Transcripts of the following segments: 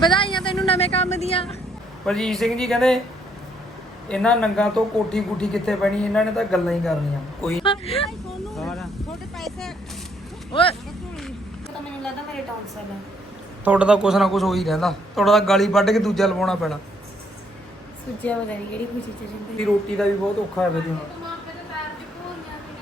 ਵਧਾਈਆਂ ਤੈਨੂੰ ਨਵੇਂ ਕੰਮ ਦੀਆਂ। ਬਲਜੀਤ ਸਿੰਘ ਜੀ ਕਹਿੰਦੇ ਇਹਨਾਂ ਨੰਗਾ ਤੋਂ ਕੋਠੀ ਕੁੱਠੀ ਕਿੱਥੇ ਪੈਣੀ ਇਹਨਾਂ ਨੇ ਤਾਂ ਗੱਲਾਂ ਹੀ ਕਰਨੀਆਂ। ਕੋਈ ਓਏ। ਤਾਂ ਮੈਨੂੰ ਲੱਗਦਾ ਮੇਰੇ ਟੌਂਸਲ ਆ ਤੁਹਾਡਾ ਤਾਂ ਕੁਛ ਨਾ ਕੁਛ ਹੋ ਹੀ ਰਹਿੰਦਾ। ਤੁਹਾਡਾ ਤਾਂ ਗਾਲੀ ਵੱਢ ਕੇ ਦੂਜਾ ਲਵਾਉਣਾ ਪੈਣਾ। ਸੁੱਜਿਆ ਪਤਾ ਨਹੀਂ ਕਿਹੜੀ ਖੁਸ਼ੀ ਚ ਜਿੰਦੇ ਦੀ ਰੋਟੀ ਦਾ ਵੀ ਬਹੁਤ ਔਖਾ ਹੈ ਜੀ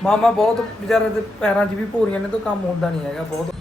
ਮਾਮਾ ਬਹੁਤ ਵਿਚਾਰੇ ਦੇ ਪੈਰਾਂ 'ਚ ਵੀ ਭੋਰੀਆਂ ਨੇ ਤਾਂ ਕੰਮ ਹੁੰਦਾ ਨਹੀਂ ਹੈਗਾ ਬਹੁਤ।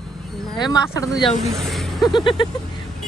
ਇਹ ਮਾਸੜ ਨੂੰ ਜਾਊਗੀ।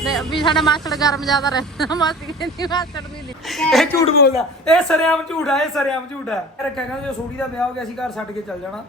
ਤੇ ਵੀ ਸਾਡਾ ਮਾਸੜ ਗਰਮ ਜ਼ਿਆਦਾ ਰਹਿੰਦਾ ਮਾਸੀ ਕਹਿੰਦੀ ਮਾਸੜ ਨਹੀਂ ਦੇ ਇਹ ਝੂਠ ਬੋਲਦਾ ਇਹ ਸਰਿਆਮ ਝੂਠ ਇਹ ਸਰਿਆਮ ਝੂਠ ਆ। ਇਹ ਰੱਖਿਆ ਕਹਿੰਦਾ ਜੋ ਸੂੜੀ ਦਾ ਵਿਆਹ ਹੋ ਗਿਆ ਸੀ ਘਰ ਛੱਡ ਕੇ ਚੱਲ ਜਾਣਾ।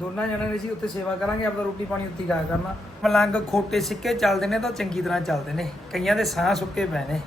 ਦੋਨਾਂ ਜਣਾਂ ਨੇ ਸੀ ਉੱਥੇ ਸੇਵਾ ਕਰਾਂਗੇ ਆਪਦਾ ਰੋਟੀ ਪਾਣੀ ਉੱਥੇ ਹੀ ਖਾਇਆ ਕਰਨਾ। ਮਲੰਗ ਖੋਟੇ ਸਿੱਕੇ ਚੱਲਦੇ ਨੇ ਤਾਂ ਚੰਗੀ ਤਰ੍ਹਾਂ ਚੱਲਦੇ ਨੇ। ਕਈਆਂ ਦੇ ਸਾਹ ਸੁੱਕੇ ਪਏ ਨੇ।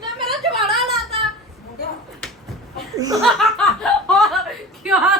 ਨਾ ਮੇਰਾ ਜਵਾੜਾ ਲਾਤਾ। ਕਿਉਂ?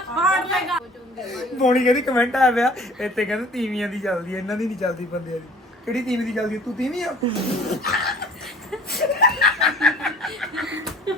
ਛਾੜ ਲਗਾ ਬੋਣੀ ਕਹਿੰਦੀ ਕਮੈਂਟ ਆਇਆ ਪਿਆ ਇੱਥੇ ਕਹਿੰਦੇ ਤੀਵੀਆਂ ਦੀ ਚੱਲਦੀ ਇਹਨਾਂ ਦੀ ਨਹੀਂ ਚੱਲਦੀ ਬੰਦਿਆਂ ਦੀ। ਕਿਹੜੀ ਤੀਵੀਂ ਦੀ ਚੱਲਦੀ ਐ? ਤੂੰ ਤੀਵੀਂ ਆ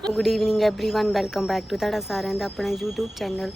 good evening everyone welcome back to ਤੁਹਾਡਾ ਸਾਰਿਆਂ ਦਾ ਆਪਣਾ YouTube channel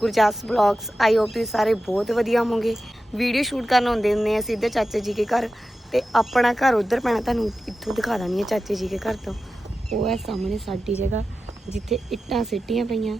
Gurjas blogs I hope ਤੁਸੀਂ ਸਾਰੇ ਬਹੁਤ ਵਧੀਆ ਹੋਵੋਗੇ ਵੀਡੀਓ ਸ਼ੂਟ ਕਰਨ ਆਉਂਦੇ ਹੁੰਦੇ ਆ ਸਿੱਧੇ ਚਾਚਾ ਜੀ ਦੇ ਘਰ ਤੇ ਆਪਣਾ ਘਰ ਉਧਰ ਪੈਣਾ ਤੁਹਾਨੂੰ ਇੱਥੋਂ ਦਿਖਾ ਦਾਂਗੀ ਚਾਚੇ ਜੀ ਦੇ ਘਰ ਤੋਂ ਉਹ ਹੈ ਸਾਹਮਣੇ ਸਾਡੀ ਜਗ੍ਹਾ ਜਿੱਥੇ ਇੱਟਾਂ ਸਿੱਟੀਆਂ ਪਈਆਂ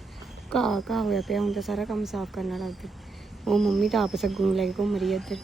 ਘਾਹ ਘਾਹ ਹੋਇਆ ਪਿਆ ਹੁਣ ਤਾਂ ਸਾਰਾ ਕੰਮ ਸਾਫ਼ ਕਰਨ ਵਾਲਾ ਉੱਧਰ ਉਹ ਮੰਮੀ ਤਾਂ ਆਪ ਸੱਗੂ ਨੂੰ ਲੈ ਕੇ ਘੁੰਮ ਰਹੀ ਹੈ ਇੱਧਰ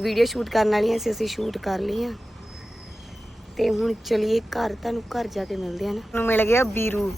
ਵੀਡੀਓ ਸ਼ੂਟ ਕਰਨ ਵਾਲੀਆਂ ਸੀ ਅਸੀਂ ਸ਼ੂਟ ਕਰ ਲਈਆਂ। ਤੇ ਹੁਣ ਚਲੀਏ ਘਰ ਤੁਹਾਨੂੰ ਘਰ ਜਾ ਕੇ ਮਿਲਦੇ ਆ ਨਾ। ਨੂੰ ਮਿਲ ਗਿਆ ਬੀਰੂ।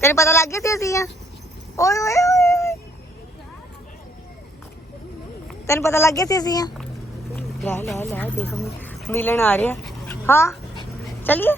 ਤੈਨੂੰ ਪਤਾ ਲੱਗ ਗਿਆ ਸੀ ਅਸੀਂ ਆ? ਓਏ ਓਏ ਓਏ। ਤੈਨੂੰ ਪਤਾ ਲੱਗ ਗਿਆ ਸੀ ਅਸੀਂ ਆ? ਲੈ ਲੈ ਲੈ ਦੇਖੋ ਮਿਲਣ ਆ ਰਿਹਾ। ਹਾਂ ਚਲਿਏ।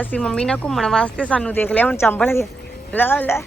ਅਸੀਂ ਮੰਮੀ ਨਾਲ ਘੁੰਮਣ ਵਾਸਤੇ ਸਾਨੂੰ ਦੇਖ ਲਿਆ ਹੁਣ ਚੰਬਲ ਗਿਆ। ਲੈ ਲੈ।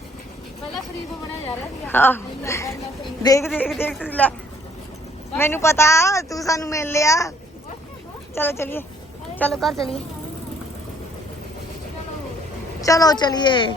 ਪਹਿਲਾਂ ਸ਼ਰੀਫ ਬਣਿਆ ਜਾ ਰਿਹਾ ਸੀ ਹਾਂ। ਦੇਖ ਦੇਖ ਦੇਖ ਤੁਸੀਂ ਲੈ। ਮੈਨੂੰ ਪਤਾ ਤੂੰ ਸਾਨੂੰ ਮਿਲ ਲਿਆ। ਚਲੋ ਚਲਿਏ। ਚਲੋ ਘਰ ਚਲਿਏ। ਚਲੋ ਚਲਿਏ।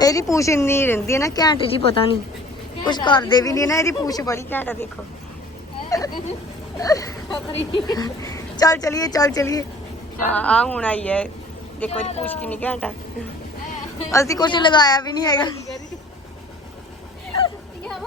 ਇਹਦੀ ਪੂਛ ਇੰਨੀ ਰਹਿੰਦੀ ਹੈ ਨਾ ਘੈਂਟ ਜੀ ਪਤਾ ਨਹੀਂ। ਕੁਝ ਕਰਦੇ ਵੀ ਨਹੀਂ ਨਾ ਇਹਦੀ ਪੂਛ ਬੜੀ ਘੈਂਟ ਆ ਦੇਖੋ। ਚੱਲ ਚਲਿਏ ਚੱਲ ਚਲਿਏ। ਆ ਆ ਹੁਣ ਆਈ ਹੈ। ਦੇਖੋ ਇਹਦੀ ਪੂਛ ਕਿੰਨੀ ਘੈਂਟ ਆ। ਅਸੀਂ ਕੁਝ ਲਗਾਇਆ ਵੀ ਨਹੀਂ ਹੈਗਾ।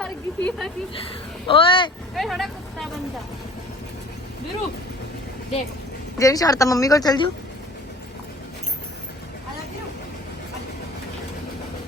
ਗਈ ਆ ਓਏ। ਇਹ ਸਾਡਾ ਕੁੱਤਾ ਬੰਦਾ। ਵੀਰੂ ਦੇਖ। ਜੇ ਵੀ ਛੱਡਤਾ ਮੰਮੀ ਕੋਲ ਚਲ ਜਿਓ।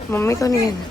ਮੰਮੀ ਤੋਂ ਨਹੀਂ ਹੈ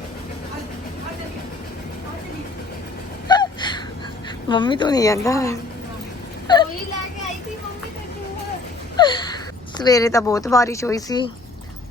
ਮੰਮੀ ਤੋਂ ਨਹੀਂ ਆਂਦਾ ਕੋਈ ਲੈ ਕੇ ਆਈ ਸੀ ਮੰਮੀ ਤੈਨੂੰ ਸਵੇਰੇ ਤਾਂ ਬਹੁਤ ਬਾਰਿਸ਼ ਹੋਈ ਸੀ।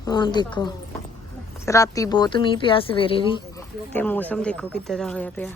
ਹੁਣ ਦੇਖੋ। ਰਾਤੀ ਬਹੁਤ ਮੀਂਹ ਪਿਆ ਸਵੇਰੇ ਵੀ। ਤੇ ਮੌਸਮ ਦੇਖੋ ਕਿੱਦਾਂ ਦਾ ਹੋਇਆ ਪਿਆ।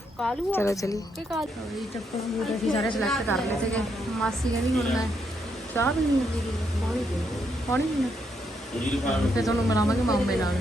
ਚਲੋ ਚਲੀ ਕਿ ਕਾਲੂ? ਜੀ ਚੱਪਲ ਬੂਟ ਅਸੀਂ ਸਾਰੇ ਸਿਲੈਕਟ ਕਰ ਲਏ ਸੀਗੇ। ਮਾਸੀ ਕਹਿੰਦੀ ਹੁਣ ਮੈਂ ਚਾਹ ਪੀਣੀ ਲੱਗੀ ਸੀ ਪਾਣੀ ਪਾਣੀ ਪੀਣਾ ਫਿਰ ਤੁਹਾਨੂੰ ਮਿਲਾਵਾਂਗੇ ਮਾਮੇ ਨਾਲ।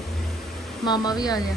ਮਾਮਾ ਵੀ ਆ ਗਿਆ।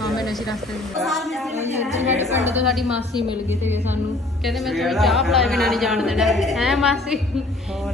ਮਾਮੇ ਨੇ ਅਸੀਂ ਰਸਤੇ ਵਿੱਚ ਸਾਡੇ ਪਿੰਡ ਤੋਂ ਸਾਡੀ ਮਾਸੀ ਮਿਲ ਗਈ ਤੇ ਸਾਨੂੰ। ਕਹਿੰਦੇ ਮੈਂ ਥੋੜੀ ਚਾਹ ਪਲਾਏ ਬਿਨਾਂ ਨਹੀਂ ਜਾਣ ਦੇਣਾ। ਹੈ ਮਾਸੀ?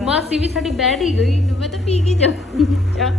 ਮਾਸੀ ਵੀ ਸਾਡੀ ਬੈਠ ਹੀ ਗਈ। ਮੈਂ ਤਾਂ ਪੀ ਕੇ ਜਾਊਂ ਚਾਹ।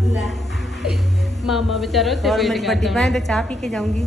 ਮਾਮਾ ਵਿਚਾਰਾ ਉੱਤੇ ਵੇਟ ਕਰਦਾ। ਤੇ ਚਾਹ ਪੀ ਕੇ ਜਾਊਂਗੀ।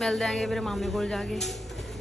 ਮਿਲਦੇ ਆਂਗੇ ਮੇਰੇ ਮਾਮੇ ਕੋਲ ਜਾ ਕੇ।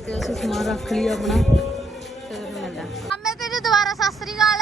ਤੇ ਅਸੀਂ ਸਮਾਨ ਰੱਖ ਲਿਆ ਆਪਣਾ। ਤੇ ਫਿਰ ਮਿਲਦਾ ਮਾਮੇ ਤੇਰੇ ਦੁਬਾਰਾ ਸਤਿ ਸ੍ਰੀ ਅਕਾਲ।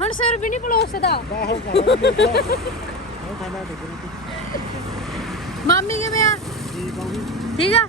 ਹੁਣ ਸਿਰ ਵੀ ਨਹੀਂ ਪਲੋਸਦਾ। ਮਾਮੀ ਕਿਵੇਂ ਆ? ਠੀਕ ਆ?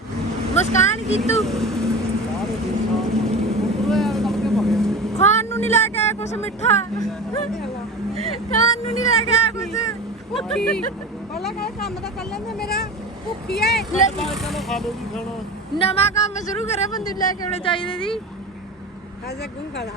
ਮੁਸਕਾਨ ਕੀਤੂ ਖਾਣ ਨੂੰ ਨਹੀਂ ਲੈ ਕੇ ਆਇਆ ਕੁਛ ਮਿੱਠਾ। ਖਾਣ ਨੂੰ ਨਹੀਂ ਲੈ ਕੇ ਆਇਆ ਭੁੱਖੀ ਪਹਿਲਾਂ ਕਹੇ ਕੰਮ ਤਾਂ ਕਰ ਲੈਂਦਾ ਮੇਰਾ ਭੁੱਖੀ ਐ। ਨਵਾਂ ਕੰਮ ਸ਼ੁਰੂ ਕਰੇ ਬੰਦੇ ਲੈ ਕੇ ਆਉਣੇ ਚਾਹੀਦੇ ਜੀ ਕਾਜ਼ਾ ਗੁੰ ਖਾਲਾ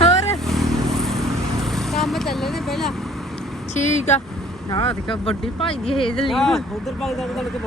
ਹੋਰ? ਕੰਮ ਚੱਲੇ ਨੇ ਪਹਿਲਾਂ। ਠੀਕ ਆ। ਆਹ ਦੇਖ ਵੱਡੀ ਭਾਈ ਦੀ ਹੇਜ਼ਲੀ। ਉਧਰ ਭਾਈ ਦਾ ਗੱਲ ਕੇ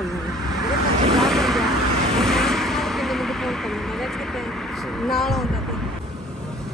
ਨਾਲ ਆਉਂਦਾ ਤੇ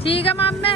ਠੀਕ ਆ ਮਾਮੇ।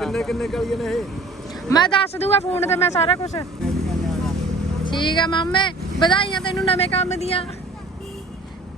ਕਿੰਨੇ ਕਿੰਨੇ ਕਲੀਆਂ ਨੇ ਇਹ? ਮੈਂ ਦੱਸ ਦੂੰਗਾ ਫੋਨ ਤੇ ਮੈਂ ਸਾਰਾ ਕੁਝ ਠੀਕ ਆ ਮਾਮੇ ਵਧਾਈਆਂ ਤੈਨੂੰ ਨਵੇਂ ਕੰਮ ਦੀਆਂ।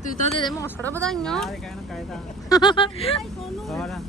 ਤੂੰ ਤਾਂ ਦੇ ਦੇ ਮੋਸੜਾ ਵਧਾਈਆਂ। ਕਹਿਣ ਕਾਇਦਾ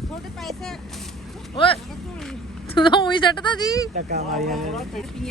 ਛੋਟੇ ਪੈਸੇ ਓਏ ਤੂੰ ਤਾਂ ਉਹੀ ਸੱਟਦਾ ਜੀ ਟੱਕਾ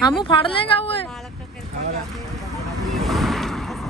ਹਮੂ ਫੜ ਲੇਗਾ ਓਏ।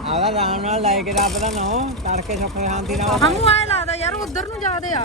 ਆਦਾ ਆਰਾਮ ਨਾਲ ਲੈ ਕੇ ਰੱਬ ਦਾ ਨਾਮ ਤੜਕੇ ਸੁੱਖ ਸ਼ਾਂਤੀ ਨਾਲ ਹਮੂ ਆਏ ਲੱਗਦਾ ਯਾਰ ਉਧਰ ਨੂੰ ਜਾਦੇ ਆ।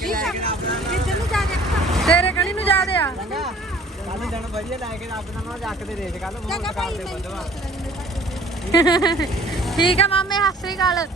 ਜਿੱਦ ਨੂੰ ਜਾ ਕੇ ਦਿਨ ਵਧੀਆ ਲੈ ਕੇ ਰੱਬ ਦਾ ਨਾਮ ਜੱਕ ਦੇ ਰੇਜ ਕੱਲ ਮੂੰਹ ਦੁਕਾਨ ਤੇ ਬੰਦਵਾ ਠੀਕ ਆ ਮਾਮੇ ਸਤਿ ਸ੍ਰੀ ਅਕਾਲ।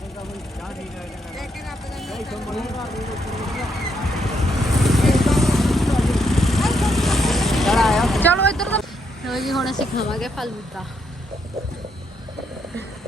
ਚਲੋ ਇੱਧਰ ਤਾਂ ਲੋ ਜੀ ਹੁਣ ਅਸੀਂ ਖਾਵਾਂਗੇ ਫਲੂਦਾ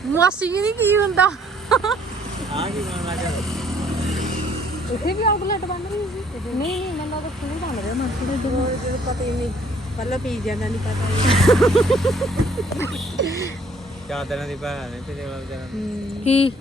ਮਾਸੀ ਜੀ ਕੀ ਹੁੰਦਾ? ਆ ਕੀ ਬਣ ਲੱਗਾ ਇੱਥੇ ਵੀ ਆਊਟਲੈਟ ਬਣ ਰਹੀ ਸੀ। ਨਹੀਂ ਨਹੀਂ ਮੈਨੂੰ ਤਾਂ ਖੁੱਲੀ ਬਣ ਰਿਹਾ ਮਾਸੀ ਦੇ। ਦੋ ਜਦੋਂ ਪਤਾ ਹੀ ਨਹੀਂ। ਪਹਿਲਾਂ ਪੀਜ਼ਾ ਦਾ ਨਹੀਂ ਪਤਾ ਚਾਰ ਦਿਨਾਂ ਦੀ ਭੈਣ ਨੇ ਤੇਰੇ ਵੱਲ ਜਰਾ ਕੀ?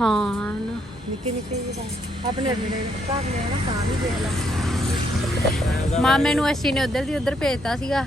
ਹਾਂ। ਨਾ। ਨਿੱਕੇ ਨਿੱਕੇ ਜਿਹੇ ਤਾਂ। ਆਪਣੇ ਆਪਣੇ ਘਰ ਨੇ ਨਾ ਤਾਂ ਵੀ ਦੇਖ ਲਾ। ਮਾਮੇ ਨੂੰ ਅਸੀਂ ਨੇ ਉਧਰ ਦੀ ਉਧਰ ਭੇਜਤਾ ਸੀਗਾ।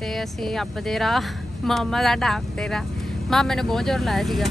ਤੇ ਅਸੀਂ ਅੱਬ ਦੇ ਰਾਹ ਮਾਮਾ ਦਾ ਡਾਕ ਤੇ ਰਾਹ ਮਾਮੇ ਨੇ ਬਹੁਤ ਜ਼ੋਰ ਲਾਇਆ ਸੀਗਾ।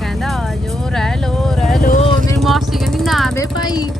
ਕਹਿੰਦਾ ਆ ਜੋ ਰਹਿ ਲੋ ਰਹਿ ਲੋ ਮੇਰੀ ਮਾਸੀ ਕਹਿੰਦੀ ਨਾ ਬੇ ਭਾਈ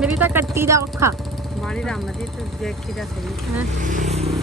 ਮੇਰੀ ਤਾਂ ਕੱਟੀ ਦਾ ਔਖਾ। ਮਾੜੀ ਰਾਮ ਦੀ ਤੂੰ ਦੇਖੀ ਦਾ ਸਹੀ। ਹੈਂ।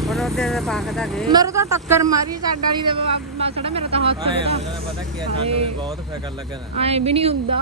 ਪਰ ਉਹਦੇ ਦਾ ਪਾਕਦਾ ਗਏ। ਮੇਰੇ ਤਾਂ ਟੱਕਰ ਮਾਰੀ ਛੱਡ ਵਾਲੀ ਦੇ ਮਾਸੜਾ ਮੇਰਾ ਤਾਂ ਹੱਥ ਆ ਪਤਾ ਕੀ ਆ ਸਾਨੂੰ ਵੀ ਬਹੁਤ ਫਿਕਰ ਲੱਗਾ ਨਾ ਐ ਵੀ ਨਹੀਂ ਹੁੰਦਾ।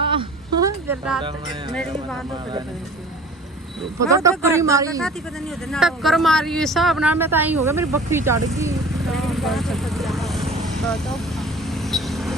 ਫਿਰ ਰਾਤ ਮੇਰੀ ਬਾਂਹ ਤੋਂ ਪਈ ਪਤਾ ਟੱਕਰ ਹੀ ਮਾਰੀ। ਪਤਾ ਪਤਾ ਨਹੀਂ ਉਹਦੇ ਨਾਲ ਟੱਕਰ ਮਾਰੀ ਇਸ ਹਿਸਾਬ ਨਾਲ ਮੈਂ ਤਾਂ ਐਂ ਹੋ ਗਿਆ ਮੇਰੀ ਬੱਖੀ ਚੜ ਗਈ।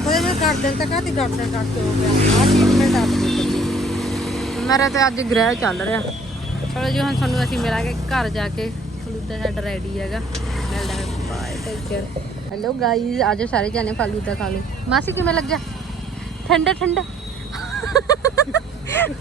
ਨਾਲ ਗਰਦਨ ਤੱਕ ਆਤੀ ਗਰਦਨ ਕੱਟ ਹੋ ਗਿਆ। ਆ ਟ੍ਰੀਟਮੈਂਟ ਆ ਗਈ ਮੇਰੇ ਤੇ ਅੱਜ ਗ੍ਰਹਿ ਚੱਲ ਰਿਹਾ। ਚਲੋ ਜੀ ਹੁਣ ਤੁਹਾਨੂੰ ਅਸੀਂ ਮਿਲਾਂਗੇ ਘਰ ਜਾ ਕੇ। ਫਲੂਦਾ ਸਾਡਾ ਰੈਡੀ ਹੈਗਾ। ਮਿਲਦਾ ਹੈ। Bye take care hello guys ਆਜੋ ਸਾਰੇ ਜਾਣੇ ਫਲੂਦਾ ਖਾ ਲਓ। ਮਾਸੀ ਕਿਵੇਂ ਲੱਗਿਆ? ਠੰਡਾ ਠੰਡਾ।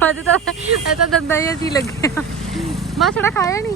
ਅੱਜ ਤਾਂ ਇਹ ਤਾਂ ਦੰਦਾਂ ਹੀ ਅਸੀਂ ਲੱਗਿਆ ਮਾਸੜਾ ਖਾਇਆ ਨਹੀਂ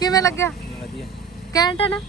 ਕਿਵੇਂ ਲੱਗਿਆ? ਵਧੀਆ। ਕੈਂਟ ਹੈ ਨਾ?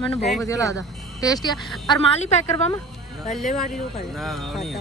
ਮੈਨੂੰ ਬਹੁਤ ਵਧੀਆ ਲੱਗਦਾ। ਟੇਸਟੀ ਆ। ਅਰਮਾਨ ਲਈ ਪੈਕ ਕਰਵਾਵਾਂ ਪਹਿਲੇ ਵਾਰੀ ਉਹ ਕਰ ਨਾ ਉਹ ਨਹੀਂ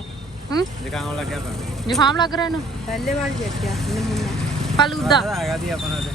ਹੂੰ? ਜ਼ੁਕਾਮ ਲੱਗਿਆ ਪਾ ਜ਼ੁਕਾਮ ਲੱਗ ਰਿਹਾ ਇਹਨੂੰ? ਪਹਿਲੇ ਵਾਰੀ ਦੇਖਿਆ ਨਮੂਨਾ ਫਲੂਦਾ। ਹੈਗਾ ਦੀ ਆਪਣਾ ਤੇ।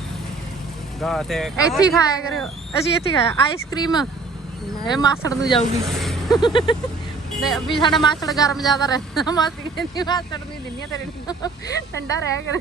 ਗਾ ਤੇ ਇੱਥੇ ਖਾਇਆ ਕਰਿਓ। ਅਸੀਂ ਇੱਥੇ ਖਾਇਆ। ਆਈਸਕ੍ਰੀਮ ਇਹ ਮਾਸੜ ਨੂੰ ਜਾਊਗੀ। ਤੇ ਵੀ ਸਾਡਾ ਮਾਸੜ ਗਰਮ ਜ਼ਿਆਦਾ ਰਹਿੰਦਾ। ਮਾਸੀ ਕਹਿੰਦੀ ਮਾਸੜ ਨੂੰ ਹੀ ਦਿੰਦੀ ਆ ਤੇਰੇ ਨੂੰ ਠੰਡਾ ਰਹਿ ਕਰ।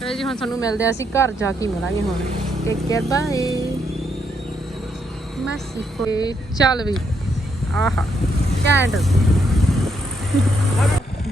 ਤੇ ਜੀ ਹੁਣ ਤੁਹਾਨੂੰ ਮਿਲਦੇ ਆ ਅਸੀਂ ਘਰ ਜਾ ਕੇ ਮਿਲਾਂਗੇ ਹੁਣ। ਟੇਕ ਕੇਅਰ ਬਾਏ ਮਾਸੀ ਕੋਏ ਚੱਲ ਵੀ। ਆਹਾ ਕੈਂਡ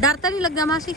ਡਰ ਤਾਂ ਨਹੀਂ ਲੱਗਾ ਮਾਸੀ?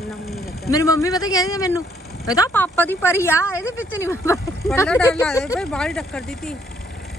ਨਹੀਂ ਮੇਰੀ ਮੰਮੀ ਪਤਾ ਕਹਿੰਦੀ ਮੈਨੂੰ? ਇਹ ਤਾਂ ਪਾਪਾ ਦੀ ਪਰੀ ਆ ਇਹਦੇ ਵਿੱਚ ਨਹੀਂ ਮੈਂ ਪਹਿਲਾਂ ਡਰ ਲੱਗਦਾ ਭਾਈ ਬਾਹਰ ਟੱਕਰ ਦਿੱਤੀ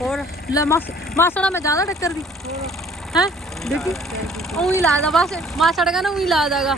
ਹੋਰ? ਲੈ ਮਾਸ ਮਾਸੜਾ ਮੈਂ ਜ਼ਿਆਦਾ ਟੱਕਰ ਦੀ ਹੈ? ਦੇਖੀ? ਉਹੀ ਲਾਦਾ ਬਸ ਮਾਸੜ ਕਹਿੰਦਾ ਉਹੀ ਲਾਦਾਗਾ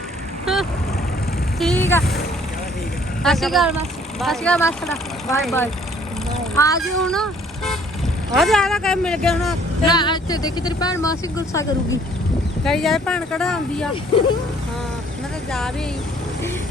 ਠੀਕ ਆ। ਅਕਾਲ ਮਾਸ ਸਤਿ ਸ਼੍ਰੀ ਅਕਾਲ ਮਾਸੜਾ। ਬਾਏ ਬਾਏ ਆ ਜੀ ਹੁਣ। ਆ ਜਾਗਾ ਕਾ ਮਿਲ ਗਿਆ ਹੁਣ। ਲੈ ਇੱਥੇ ਦੇਖੀ ਤੇਰੀ ਭੈਣ ਮਾਸੀ ਗੁੱਸਾ ਕਰੂਗੀ। ਕਈ ਜਾਏ ਭੈਣ ਕਢਾ ਆਉਂਦੀ ਆ। ਹਾਂ ਮੈਂ ਤਾਂ ਜਾ ਵੀ ਆਈ।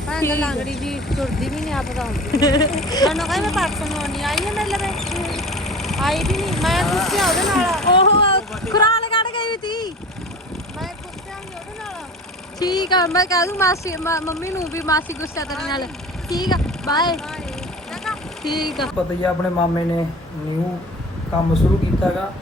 ਭੈਣ ਦਾ ਲੰਗੜੀ ਜੀ ਤੁਰਦੀ ਵੀ ਨਹੀਂ ਆਪ ਤਾਂ। ਮੈਨੂੰ ਕਹਿੰਦਾ ਮੈਂ ਪਰਸੋਂ ਨੂੰ ਆਉਣੀ ਆਈ ਹੈ ਮੇਰੇ ਲਵੇ ਆਈ ਵੀ ਨਹੀਂ ਮੈਂ ਪੁੱਛਿਆ ਉਹਦੇ ਨਾਲ। ਉਹ ਖੁਰਾਲ ਕੱਢ ਗਈ ਤੀ ਮੈਂ ਪੁੱਛਿਆ ਨਹੀਂ ਉਹਦੇ ਨਾਲ ਠੀਕ ਆ ਮੈਂ ਕਹਿ ਦੂੰ ਮਾਸੀ ਮਾ- ਮੰਮੀ ਨੂੰ ਵੀ ਮਾਸੀ ਗੁੱਸਾ ਤੇਰੇ ਨਾਲ। ਠੀਕ ਆ ਬਾਏ ਠੀਕ ਆ। ਪਤਾ ਹੀ ਆ ਆਪਣੇ ਮਾਮੇ ਨੇ ਨਿਊ ਕੰਮ ਸ਼ੁਰੂ ਕੀਤਾਗਾ।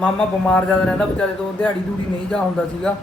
ਮਾਮਾ ਬਿਮਾਰ ਜ਼ਿਆਦਾ ਰਹਿੰਦਾ ਵਿਚਾਰੇ ਤੋਂ ਦਿਹਾੜੀ ਦੂੜੀ ਨਹੀਂ ਜਾ ਹੁੰਦਾ ਸੀਗਾ।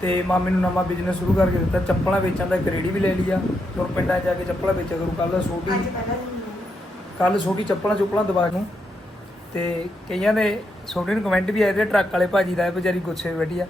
ਤੇ ਮਾਮੇ ਨੂੰ ਨਵਾਂ ਬਿਜ਼ਨਸ ਸ਼ੁਰੂ ਕਰਕੇ ਦਿੱਤਾ ਚੱਪਲਾਂ ਵੇਚਣ ਦਾ ਇੱਕ ਰੇੜੀ ਵੀ ਲੈ ਲਈ ਆ। ਤੇ ਹੁਣ ਪਿੰਡਾਂ 'ਚ ਜਾ ਕੇ ਚੱਪਲਾਂ ਵੇਚਿਆ ਕਰੂ ਕੱਲ ਛੋਟੀ ਕੱਲ ਛੋਟੀ ਚੱਪਲਾਂ ਚੁੱਪਲਾਂ ਦਵਾ ਨੂੰ ਤੇ ਕਈਆਂ ਦੇ ਛੋਟੀ ਨੂੰ ਕਮੈਂਟ ਵੀ ਆਏ ਤੇ ਟਰੱਕ ਵਾਲੇ ਭਾਜੀ ਦਾ ਇਹ ਵਿਚਾਰੀ ਗੁੱਸੇ ਵਿੱਚ ਬੈਠੀ ਆ।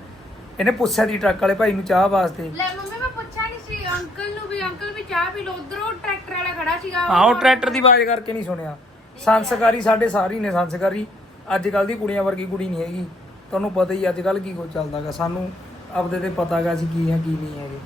ਇਹਨੇ ਪੁੱਛਿਆ ਦੀ ਟਰੱਕ ਵਾਲੇ ਭਾਈ ਨੂੰ ਚਾਹ ਵਾਸਤੇ। ਲੈ ਮੰਮੀ ਮੈਂ ਪੁੱਛਿਆ ਨਹੀਂ ਸੀ। ਅੰਕਲ ਨੂੰ ਵੀ ਅੰਕਲ ਵੀ ਚਾਹ ਪੀ ਲੋ ਉਧਰੋਂ ਟਰੈਕਟਰ ਵਾਲਾ ਖੜਾ ਸੀਗਾ। ਆਹੋ ਟਰੈਕਟਰ ਦੀ ਆਵਾਜ਼ ਕਰਕੇ ਨਹੀਂ ਸੁਣਿਆ। ਸੰਸਕਾਰੀ ਸਾਡੇ ਸਾਰੀ ਨੇ ਸੰਸਕਾਰੀ। ਅੱਜ ਕੱਲ ਦੀ ਕੁੜੀਆਂ ਵਰਗੀ ਕੁੜੀ ਨਹੀਂ ਹੈਗੀ। ਤੁਹਾਨੂੰ ਪਤਾ ਹੀ ਅੱਜ ਕੱਲ ਕੀ ਕੁਝ ਚੱਲਦਾਗਾ ਸਾਨੂੰ ਆਪਦੇ ਤੇ ਪਤਾਗਾ ਅਸੀਂ ਕੀ ਹਾਂ ਕੀ ਨਹੀਂ ਹੈਗੇ।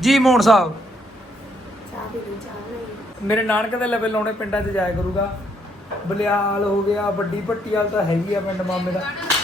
ਜੀ ਮੋਹਨ ਸਾਹਿਬ। ਮੇਰੇ ਨਾਨਕ ਦੇ ਲੈਵਲ ਲਾਉਣੇ ਪਿੰਡਾਂ 'ਚ ਜਾਇਆ ਕਰੂਗਾ। ਬਲਿਆਲ ਹੋ ਗਿਆ ਵੱਡੀ ਪੱਟੀਆਲ ਤਾਂ ਹੈਗੀ ਆ ਪਿੰਡ ਮਾਮੇ ਦਾ।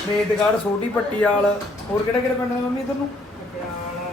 ਰੇਤਗੜ੍ਹ ਛੋਟੀ ਪੱਟੀਆਲ। ਹੋਰ ਕਿਹੜੇ ਕਿਹੜੇ ਪਿੰਡ ਮੰਮੀ ਇਧਰ ਨੂੰ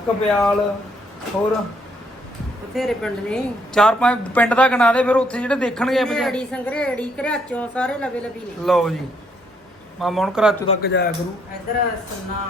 ਕਪਿਆਲ। ਹੋਰ? ਬਥੇਰੇ ਪਿੰਡ ਨੇ। ਚਾਰ ਪੰਜ ਪਿੰਡ ਦਾ ਗਣਾ ਦੇ ਫਿਰ ਉੱਥੇ ਜਿਹੜੇ ਦੇਖਣਗੇ ਬਜਾ ਘਰੇੜੀ ਸੰਗਰੇੜੀ ਘਰਾਚੋਂ ਸਾਰੇ ਲਵੇ ਲਵੀ ਨੇ। ਲਓ ਜੀ। ਮਾਮਾ ਹੁਣ ਘਰਾਚੋਂ ਤੱਕ ਜਾਇਆ ਕਰੂ। ਇਧਰ ਸੁਨਾ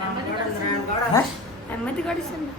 ਰਾਮਗੜ੍ਹ ਨਰਾਇਣਗੜ੍ਹ ਹੈ? ਅਹਿਮਦਗੜ੍ਹ ਸੁਨਾ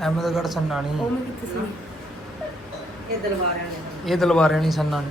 ਅਹਿਮਦਗੜ੍ਹ ਸੰਨਾ ਨਹੀਂ ਉਹ ਮੈਂ ਕਿੱਥੇ ਸੁਣੀ? ਇਹ ਦਲਵਾਰਿਆਂ ਨੇ ਇਹ ਦਲਵਾਰਿਆਂ ਨਹੀਂ ਸੰਨਾ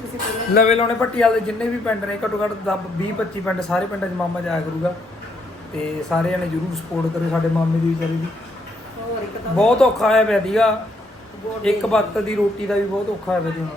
ਲਵੇ ਲਾਉਣੇ ਪੱਟੀਆਲ ਦੇ ਜਿੰਨੇ ਵੀ ਪਿੰਡ ਨੇ ਘੱਟੋ ਘੱਟ 20 25 ਪਿੰਡ ਸਾਰੇ ਪਿੰਡਾਂ 'ਚ ਮਾਮਾ ਜਾਇਆ ਕਰੂਗਾ। ਤੇ ਸਾਰੇ ਜਣੇ ਜਰੂਰ ਸਪੋਰਟ ਕਰਿਓ ਸਾਡੇ ਮਾਮੇ ਦੀ ਵਿਚਾਰੇ ਦੀ। ਹੋਰ ਇੱਕ ਤਾਂ ਬਹੁਤ ਔਖਾ ਹੋਇਆ ਪਿਆ ਦੀਗਾ ਇੱਕ ਵਕਤ ਦੀ ਰੋਟੀ ਦਾ ਵੀ ਬਹੁਤ ਔਖਾ ਹੋਇਆ ਪਿਆ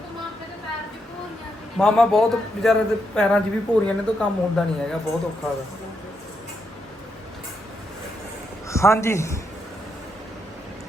ਮਾਮਾ ਬਹੁਤ ਵਿਚਾਰੇ ਦੇ ਪੈਰਾਂ 'ਚ ਵੀ ਭੋਰੀਆਂ ਨੇ ਤਾਂ ਕੰਮ ਹੁੰਦਾ ਨਹੀਂ ਹੈਗਾ ਬਹੁਤ ਔਖਾ ਹੈਗਾ ਹਾਂਜੀ।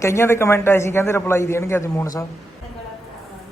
ਕਈਆਂ ਦੇ ਕਮੈਂਟ ਆਏ ਸੀ ਕਹਿੰਦੇ ਰਿਪਲਾਈ ਦੇਣਗੇ ਅੱਜ ਮੋਹਨ ਸਾਹਿਬ।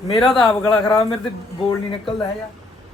ਮੇਰਾ ਤਾਂ ਆਪ ਗਲਾ ਖਰਾਬ ਮੇਰੇ ਤੇ ਬੋਲ ਨਹੀਂ ਨਿਕਲਦਾ ਹੈਗਾ।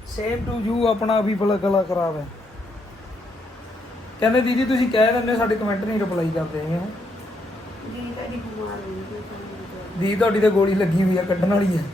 ਸੇਮ ਟੂ ਯੂ ਆਪਣਾ ਵੀ ਬਲਾ ਗਲਾ ਖਰਾਬ ਹੈ। ਕਹਿੰਦੇ ਦੀਦੀ ਤੁਸੀਂ ਕਹਿ ਦਿੰਦੇ ਹੋ, ਸਾਡੇ ਕਮੈਂਟ ਨਹੀਂ ਰਿਪਲਾਈ ਕਰਦੇ ਹੈਗੇ। ਦੀਦੀ ਤੁਹਾਡੀ ਬਿਮਾਰ ਹੋਈ। ਦੀ ਤੇ ਗੋਲੀ ਲੱਗੀ ਹੋਈ ਆ ਕੱਢਣ ਵਾਲੀ ਹੈ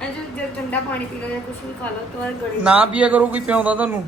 ਐਂ ਜੋ ਜਦ ਠੰਡਾ ਪਾਣੀ ਪੀ ਲਓ ਜਾਂ ਕੁਝ ਵੀ ਖਾ ਲਓ ਤਾਂ ਗੜੇ ਨਾ ਪੀਆ ਕਰੋ ਕੋਈ ਪਿਆਉਂਦਾ ਤੁਹਾਨੂੰ।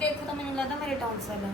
ਦੇਖੋ ਤਾਂ ਮੈਨੂੰ ਲੱਗਦਾ ਮੇਰੇ ਟੌਂਸਲ ਆ।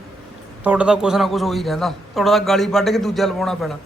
ਤੁਹਾਡਾ ਤਾਂ ਕੁਛ ਨਾ ਕੁਛ ਹੋ ਹੀ ਰਹਿੰਦਾ। ਤੁਹਾਡਾ ਤਾਂ ਗਾਲੀ ਵੱਢ ਕੇ ਦੂਜਾ ਲਵਾਉਣਾ ਪੈਣਾ।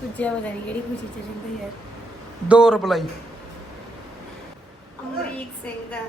ਸੁੱਜਿਆ ਪਤਾ ਨਹੀਂ ਕਿਹੜੀ ਖੁਸ਼ੀ ਚ ਰਹਿੰਦਾ ਯਾਰ। ਦੋ ਰਿਪਲਾਈ ਅਮਰੀਕ ਸਿੰਘ ਦਾ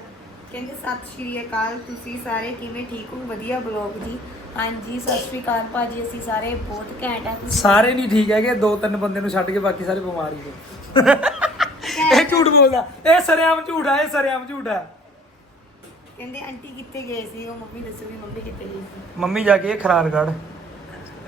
ਕਹਿੰਦੇ ਸਤਿ ਸ਼੍ਰੀ ਅਕਾਲ ਤੁਸੀਂ ਸਾਰੇ ਕਿਵੇਂ ਠੀਕ ਹੋ? ਵਧੀਆ ਬਲੌਗ ਜੀ। ਹਾਂਜੀ ਸਤਿ ਸ਼੍ਰੀ ਅਕਾਲ ਭਾਜੀ ਅਸੀਂ ਸਾਰੇ ਬਹੁਤ ਘੈਂਟ ਆ। ਤੁਸੀਂ ਸਾਰੇ ਨਹੀਂ ਠੀਕ ਹੈਗੇ ਦੋ ਤਿੰਨ ਬੰਦੇ ਨੂੰ ਛੱਡ ਕੇ ਬਾਕੀ ਸਾਰੇ ਬਿਮਾਰ ਹੀ ਨੇ। ਇਹ ਝੂਠ ਬੋਲਦਾ। ਇਹ ਸਰਿਆਮ ਝੂਠ ਆ ਇਹ ਸਰਿਆਮ ਝੂਠ ਆ। ਕਹਿੰਦੇ ਆਂਟੀ ਕਿੱਥੇ ਗਏ ਸੀ? ਉਹ ਮੰਮੀ ਦੱਸੋ ਵੀ ਮੰਮੀ ਕਿੱਥੇ ਗਈ ਸੀ? ਮੰਮੀ ਜਾ ਕੇ ਖਰਾਰਗੜ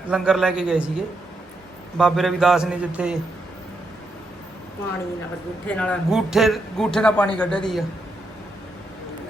ਲੰਗਰ ਲੈ ਕੇ ਗਏ ਸੀਗੇ। ਬਾਬੇ ਰਵਿਦਾਸ ਨੇ ਜਿੱਥੇ ਪਾਣੀ ਨਾਲ ਗੁੱਠੇ ਨਾਲ। ਗੂਠੇ ਗੂਠੇ ਨਾਲ ਪਾਣੀ ਕੱਢੇ ਦੀ ਆ।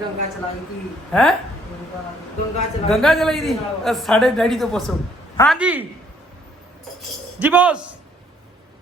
ਗੰਗਾ ਚਲਾਈ ਦੀ ਹੈ? ਗੰਗਾ ਚਲਾਈ ਗੰਗਾ ਚਲਾਈ ਦੀ? ਸਾਡੇ ਡੈਡੀ ਤੋਂ ਪੁੱਛੋ। ਹਾਂਜੀ। ਜੀ ਬੋਸ।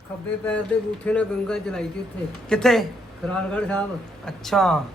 ਖੱਬੇ ਪੈਰ ਦੇ ਗੁੱਠੇ ਨਾਲ ਗੰਗਾ ਚਲਾਈ ਦੀ ਉੱਥੇ। ਕਿੱਥੇ? ਖਰਾਲਗੜ੍ਹ ਸਾਹਿਬ। ਅੱਛਾ।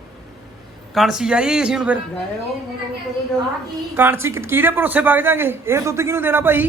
ਕਣਸੀ ਜਾਈ ਸੀ ਹੁਣ ਫਿਰ? ਕਣਸੀ ਕਿ- ਕਿਹਦੇ ਭਰੋਸੇ ਵਗ ਜਾਗੇ? ਇਹ ਦੁੱਧ ਕਿਹਨੂੰ ਦੇਣਾ ਭਾਈ?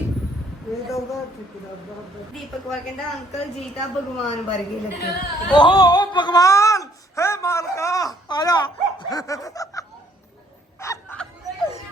ਦੀਪਕ ਵਾਰ ਕਹਿੰਦਾ ਅੰਕਲ ਜੀ ਤਾਂ ਭਗਵਾਨ ਵਰਗੇ ਲੱਗੇ। ਓਹੋ ਓ ਭਗਵਾਨ! ਹੈ ਮਾਲਕਾ ਆ ਜਾ।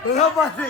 ਲੋ ਪਾਸੇ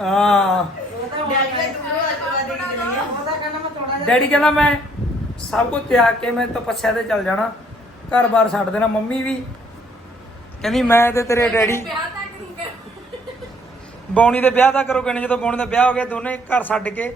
ਹਾਂ। ਡੈਡੀ ਕਹਿੰਦਾ ਮੈਂ ਸਭ ਕੁਝ ਤਿਆਗ ਕੇ ਮੈਂ ਤਪੱਸਿਆ ਤੇ ਚੱਲ ਜਾਣਾ। ਘਰ-ਬਾਰ ਛੱਡ ਦੇਣਾ ਮੰਮੀ ਵੀ। ਕਹਿੰਦੀ ਮੈਂ ਤੇ ਤੇਰੇ ਡੈਡੀ ਬੌਣੀ ਦੇ ਵਿਆਹ ਦਾ ਕਰੋ ਕਹਿੰਦੇ ਜਦੋਂ ਬੌਣੀ ਦਾ ਵਿਆਹ ਹੋ ਗਿਆ ਦੋਨੇ ਘਰ ਛੱਡ ਕੇ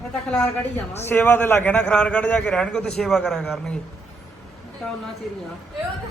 ਮੈਂ ਤਾਂ ਖਲਾਲਗੜ੍ਹ ਹੀ ਜਾਵਾਂਗੇ। ਸੇਵਾ ਤੇ ਲੱਗੇ ਨਾ ਖਰਾਰਗੜ ਜਾ ਕੇ ਰਹਿਣਗੇ ਉੱਥੇ ਸੇਵਾ ਕਰਿਆ ਕਰਨਗੇ। ਤਾਂ ਉਹਨਾਂ ਚਿਰੀਆਂ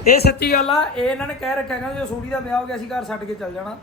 ਇਹ ਸੱਚੀ ਗੱਲ ਆ ਇਹ ਇਹਨਾਂ ਨੇ ਕਹਿ ਰੱਖਿਆ ਕਹਿੰਦੇ ਜੋ ਸੂੜੀ ਦਾ ਵਿਆਹ ਹੋ ਗਿਆ ਅਸੀਂ ਘਰ ਛੱਡ ਕੇ ਚੱਲ ਜਾਣਾ।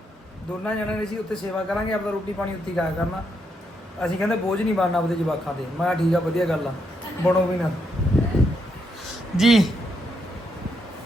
ਦੋਨਾਂ ਜਣਿਆਂ ਨੇ ਅਸੀਂ ਉੱਥੇ ਸੇਵਾ ਕਰਾਂਗੇ ਆਪਦਾ ਰੋਟੀ ਪਾਣੀ ਉੱਥੇ ਹੀ ਖਾਇਆ ਕਰਨਾ। ਅਸੀਂ ਕਹਿੰਦੇ ਬੋਝ ਨਹੀਂ ਬਣਨਾ ਆਪਦੇ ਜਵਾਕਾਂ ਤੇ। ਮੈਂ ਕਿਹਾ ਠੀਕ ਆ ਵਧੀਆ ਗੱਲ ਆ। ਬਣੋ ਵੀ ਨਾ। ਜੀ।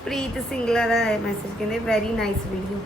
ਪ੍ਰੀਤ ਸਿੰਗਲਾ ਦਾ ਮੈਸੇਜ ਕਹਿੰਦੇ very nice video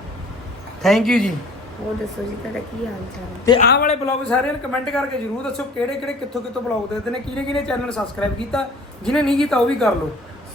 thank you ਜੀ। ਹੋਰ ਦੱਸੋ ਜੀ ਤੁਹਾਡਾ ਕੀ ਹਾਲ ਚਾਲ ਹੈ? ਤੇ ਆਹ ਵਾਲੇ ਬਲੌਗ ਸਾਰਿਆਂ ਨੇ ਕਮੈਂਟ ਕਰਕੇ ਜਰੂਰ ਦੱਸੋ ਕਿਹੜੇ ਕਿਹੜੇ ਕਿੱਥੋਂ ਕਿੱਥੋਂ ਬਲੌਗ ਦੇਖਦੇ ਨੇ ਕਿਹਨੇ ਕਿਹਨੇ ਚੈਨਲ ਸਬਸਕ੍ਰਾਈਬ ਕੀਤਾ ਜਿਹਨੇ ਨਹੀਂ ਕੀਤਾ ਉਹ ਵੀ ਕਰ ਲਓ।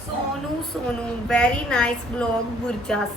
Sonu Sonu very nice blog Gurjas.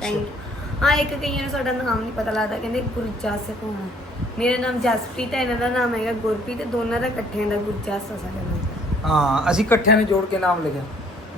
Thank ਹਾਂ ਇੱਕ ਕਈਆਂ ਨੂੰ ਸਾਡਾ ਨਾਮ ਨਹੀਂ ਪਤਾ ਲੱਗਦਾ ਕਹਿੰਦੇ ਗੁਰਜਸ ਕੌਣ ਹੈ ਮੇਰਾ ਨਾਮ ਜਸਪ੍ਰੀਤ ਹੈ ਇਹਨਾਂ ਦਾ ਨਾਮ ਹੈਗਾ ਗੁਰਪ੍ਰੀਤ ਦੋਨਾਂ ਦਾ ਇਕੱਠਿਆਂ ਦਾ ਗੁਰਜਸ ਆ ਸਾਡਾ ਨਾਮ। ਹਾਂ ਅਸੀਂ ਇਕੱਠਿਆਂ ਨੇ ਜੋੜ ਕੇ ਨਾਮ ਲਿਖਿਆ।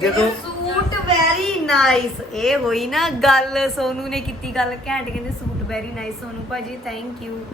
ਜਦੋਂ ਸੂਟ ਵੈਰੀ ਨਾਈਸ ਇਹ ਹੋਈ ਨਾ ਗੱਲ ਸੋਨੂ ਨੇ ਕੀਤੀ ਗੱਲ ਘੈਂਟ ਕਹਿੰਦੇ ਸੂਟ ਵੈਰੀ ਨਾਈਸ ਸੋਨੂ ਭਾਜੀ ਥੈਂਕ ਯੂ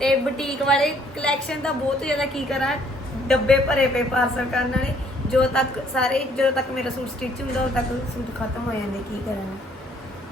ਤੇ ਬੁਟੀਕ ਵਾਲੇ ਕਲੈਕਸ਼ਨ ਦਾ ਬਹੁਤ ਜ਼ਿਆਦਾ ਕੀ ਕਰਾਂ ਡੱਬੇ ਭਰੇ ਪਏ ਪਾਰਸਲ ਕਰਨ ਵਾਲੇ। ਜੋ ਤੱਕ ਸਾਰੇ ਜਦੋਂ ਤੱਕ ਮੇਰਾ ਸੂਟ ਸਟਿਚ ਹੁੰਦਾ ਉਦੋਂ ਤੱਕ ਸੂਟ ਖਤਮ ਹੋ ਜਾਂਦੇ ਕੀ ਕਰਾਂ।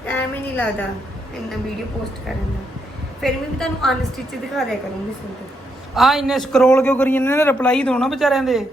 ਟਾਈਮ ਹੀ ਨਹੀਂ ਲੱਗਦਾ ਇੰਨਾ ਵੀਡੀਓ ਪੋਸਟ ਕਰਨ ਦਾ। ਫਿਰ ਮੈਂ ਵੀ ਤੁਹਾਨੂੰ ਅਨਸਟਿਚ ਦਿਖਾ ਦਿਆ ਕਰੂੰਗੀ ਸੂਟ ਆ ਇੰਨੇ ਸਕਰੋਲ ਕਿਉਂ ਕਰੀ ਜਾਂਦੇ ਨੇ? ਰਿਪਲਾਈ ਨਾ ਵਿਚਾਰਿਆਂ ਦੇ।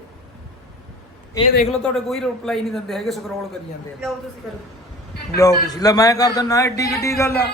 ਇਹ ਦੇਖ ਲਓ ਤੁਹਾਡੇ ਕੋਈ ਰਿਪਲਾਈ ਨਹੀਂ ਦਿੰਦੇ ਹੈਗੇ ਸਕਰੋਲ ਕਰੀ ਜਾਂਦੇ ਆ। ਲਓ ਤੁਸੀਂ ਕਰੋ। ਲਓ ਤੁਸੀਂ। ਲੈ ਮੈਂ ਕਰ ਦਿੰਦਾ ਐਡੀ ਕਿੱਡੀ ਗੱਲ ਆ।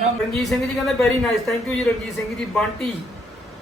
ਨਾ ਰਣਜੀਤ ਸਿੰਘ ਜੀ ਕਹਿੰਦੇ ਵੈਰੀ ਨਾਈਸ ਥੈਂਕ ਯੂ ਜੀ Ranjit Singh ji Bunty.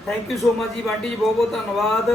Thank you so much ਜੀ ਬੰਟੀ ਜੀ ਬਹੁਤ ਬਹੁਤ ਧੰਨਵਾਦ।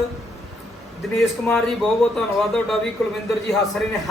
ਦਿਨੇਸ਼ ਕੁਮਾਰ ਜੀ ਬਹੁਤ ਬਹੁਤ ਧੰਨਵਾਦ। ਤੁਹਾਡਾ ਵੀ ਕੁਲਵਿੰਦਰ ਜੀ ਹੱਸ ਰਹੇ ਨੇ।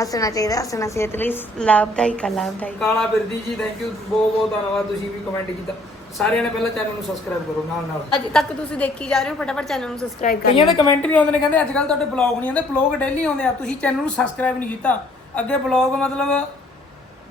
ਹੱਸਣਾ ਚਾਹੀਦਾ ਹੱਸਣਾ ਸਿਹਤ ਲਈ ਲਾਭਦਾਇਕ ਆ ਲਾਭਦਾਇਕ। ਕਾਲਾ ਬਿਰਦੀ ਜੀ ਥੈਂਕ ਯੂ ਬਹੁਤ ਬਹੁਤ ਧੰਨਵਾਦ ਤੁਸੀਂ ਵੀ ਕਮੈਂਟ ਕੀਤਾ। ਸਾਰਿਆਂ ਨੇ ਪਹਿਲਾਂ ਚੈਨਲ ਨੂੰ ਸਬਸਕ੍ਰਾਈਬ ਕਰੋ ਨਾਲ ਨਾਲ। ਅਜੇ ਤੱਕ ਤੁਸੀਂ ਦੇਖੀ ਜਾ ਰਹੇ ਹੋ ਫਟਾਫਟ ਚੈਨਲ ਨੂੰ ਸਬਸਕ੍ਰਾਈਬ ਕਰ ਕਈਆਂ ਦੇ ਕਮੈਂਟ ਵੀ ਆਉਂਦੇ ਨੇ ਕਹਿੰਦੇ ਅੱਜ ਕੱਲ ਤੁਹਾਡੇ ਬਲੌਗ ਨਹੀਂ ਆਉਂਦੇ ਬਲੌਗ ਡੇਲੀ ਆਉਂਦੇ ਆ ਤੁਸੀਂ ਚੈਨਲ ਨੂੰ ਸਬਸਕ੍ਰਾਈਬ ਨਹੀਂ ਕੀਤਾ। ਅੱਗੇ ਬਲੌਗ ਮਤਲਬ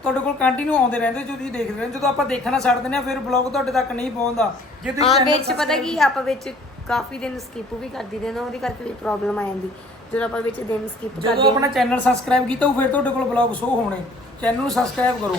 ਤੁਹਾਡੇ ਕੋਲ ਕੰਟੀਨਿਊ ਆਉਂਦੇ ਰਹਿੰਦੇ ਜੋ ਤੁਸੀਂ ਦੇਖਦੇ ਰਹਿੰਦੇ ਜਦੋਂ ਆਪਾਂ ਦੇਖਣਾ ਛੱਡ ਦਿੰਦੇ ਆ ਫਿਰ ਬਲੌਗ ਤੁਹਾਡੇ ਤੱਕ ਨਹੀਂ ਪਹੁੰਚਦਾ। ਜੇ ਤੁਸੀਂ ਹਾਂ ਵਿੱਚ ਪਤਾ ਕੀ ਆਪਾਂ ਵਿੱਚ ਕਾਫੀ ਦਿਨ ਸਕਿਪ ਵੀ ਕਰ ਦਿੰਦੇ ਉਹਦੇ ਕਰਕੇ ਵੀ ਪ੍ਰੋਬਲਮ ਆ ਜਾਂਦੀ। ਜਦੋਂ ਆਪਾਂ ਵਿੱਚ ਦਿਨ ਸਕਿਪ ਜਦੋਂ ਕਰਦੇ ਆਪਣਾ ਚੈਨਲ ਸਬਸਕ੍ਰਾਈਬ ਕੀਤਾ ਉਹ ਫਿਰ ਤੁਹਾਡੇ ਕੋਲ ਬਲੌਗ ਸ਼ੋ ਹੋਣੇ। ਚੈਨਲ ਨੂੰ ਸਬਸਕ੍ਰਾਈਬ ਕਰੋ।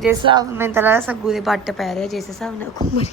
ਜਿਸ ਹਿਸਾਬ ਮੈਨੂੰ ਤਾਂ ਲੱਗਦਾ ਸੱਗੂ ਦੇ ਬੱਟ ਪੈ ਰਿਹਾ ਜਿਸ ਹਿਸਾਬ ਨਾਲ ਘੁੰਮ ਰਹੀ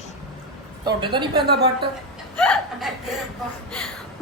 ਤੁਹਾਡੇ ਤਾਂ ਨਹੀਂ ਪੈਂਦਾ ਬੱਟ।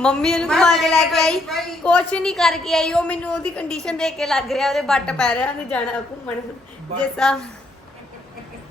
ਮੰਮੀ ਉਹਨੂੰ ਘੁਮਾ ਕੇ ਲੈ ਕੇ ਆਈ। ਕੁਛ ਨਹੀਂ ਕਰਕੇ ਆਈ ਉਹ ਮੈਨੂੰ ਉਹਦੀ ਕੰਡੀਸ਼ਨ ਦੇਖ ਕੇ ਲੱਗ ਰਿਹਾ ਉਹਦੇ ਬੱਟ ਪੈ ਰਿਹਾ ਉਹਨੇ ਜਾਣਾ ਘੁੰਮਣ। ਜਿਸ ਹਿਸਾਬ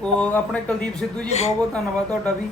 ਉਹ ਆਪਣੇ ਕੁਲਦੀਪ ਸਿੱਧੂ ਜੀ ਬਹੁਤ ਬਹੁਤ ਧੰਨਵਾਦ ਤੁਹਾਡਾ ਵੀ।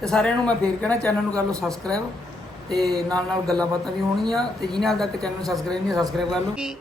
ਤੇ ਸਾਰਿਆਂ ਨੂੰ ਮੈਂ ਫੇਰ ਕਹਿਣਾ ਚੈਨਲ ਨੂੰ ਕਰ ਲਓ ਸਬਸਕ੍ਰਾਈਬ ਤੇ ਨਾਲ ਨਾਲ ਗੱਲਾਂ ਬਾਤਾਂ ਵੀ ਹੋਣਗੀਆਂ ਤੇ ਜਿਹਨੇ ਹਾਲ ਤੱਕ ਚੈਨਲ ਨੂੰ ਸਬਸਕ੍ਰਾਈਬ ਨਹੀਂ ਸਬਸਕ੍ਰਾਈਬ ਕਰ ਲਓ। ਕਿ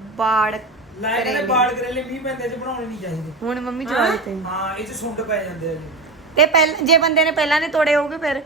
ਬਾੜ ਲਾਈਕ ਨੇ ਬਾਲ ਕਰੇਲੇ 20 ਪੈਂਦੇ ਚ ਬਣਾਉਣੇ ਨਹੀਂ ਚਾਹੀਦੇ। ਹੁਣ ਮੰਮੀ ਜਵਾਬ ਤੇ ਹਾਂ ਇਹ ਚ ਸੁੰਡ ਪੈ ਜਾਂਦੇ ਆ ਜੀ। ਤੇ ਪਹਿਲ ਜੇ ਬੰਦੇ ਨੇ ਪਹਿਲਾਂ ਨੇ ਤੋੜੇ ਹੋਗੇ ਫਿਰ?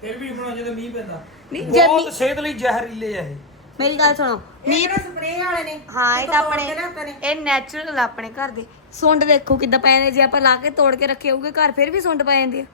ਫਿਰ ਵੀ ਬਣਾਉ ਜਦੋਂ ਮੀਂਹ ਪੈਂਦਾ। ਨਹੀਂ, ਜੇ ਬਹੁਤ ਮੀਂਹ- ਸਿਹਤ ਲਈ ਜ਼ਹਿਰੀਲੇ ਆ ਇਹ। ਮੇਰੀ ਗੱਲ ਸੁਣੋ ਮੀਂਹ ਸਪਰੇਅ ਵਾਲੇ ਨੇ? ਹਾਂ ਇਹ ਤਾਂ ਆਪਣੇ। ਇਹ ਨੈਚੁਰਲ ਆਪਣੇ ਘਰ ਦੇ। ਸੁੰਡ ਦੇਖੋ ਕਿੱਦਾਂ ਪਏ ਨੇ ਜੇ ਆਪਾਂ ਲਾ ਕੇ ਤੋੜ ਕੇ ਰੱਖੇ ਹੋਊਗੇ ਘਰ ਫਿਰ ਵੀ ਸੁੰਡ ਪੈ ਜਾਂਦੀ ਆ।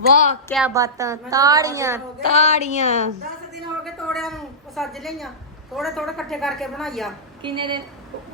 ਵਾਹ ਕੀ ਬਾਤਾਂ ਤਾੜੀਆਂ ਤਾੜੀਆਂ। 10 ਦਿਨ ਹੋ ਗਏ ਤੋੜਿਆਂ ਨੂੰ ਉਹ ਸੱਜ ਲਈਆਂ। ਥੋੜੇ ਥੋੜੇ ਇਕੱਠੇ ਕਰਕੇ ਬਣਾਈਆ। ਕਿੰਨੇ ਦਿਨ?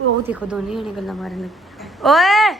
ਉਹ ਦੇਖੋ ਦੋਨੇ ਜਣੇ ਗੱਲਾਂ ਮਾਰਨ ਲੱਗੇ। ਓਏ!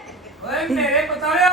ਓਏ ਮੇਰੇ ਪਤਾ ਲਿਆ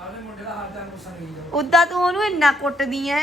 ਆਪਣੇ ਮੁੰਡੇ ਦਾ ਹਾਲ ਚਾਲ ਪੁੱਛਣ ਗਈ ਜਾਓ। ਉਦਾਂ ਤੂੰ ਉਹਨੂੰ ਇੰਨਾ ਕੁੱਟਦੀ ਐ?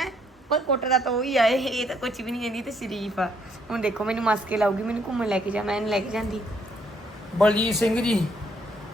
ਪਰ ਕੁੱਟਦਾ ਤਾਂ ਉਹ ਹੀ ਆ ਇਹ ਇਹ ਤਾਂ ਕੁਝ ਵੀ ਨਹੀਂ ਕਹਿੰਦੀ ਤੇ ਸ਼ਰੀਫ ਆ। ਹੁਣ ਦੇਖੋ ਮੈਨੂੰ ਮਸਕੇ ਲਾਉਗੀ ਮੈਨੂੰ ਘੁੰਮਣ ਲੈ ਕੇ ਜਾ ਮੈਂ ਇਹਨੂੰ ਲੈ ਕੇ ਜਾਂਦੀ। ਬਲਜੀਤ ਸਿੰਘ ਜੀ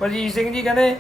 ਬਲਜੀਤ ਸਿੰਘ ਜੀ ਕਹਿੰਦੇ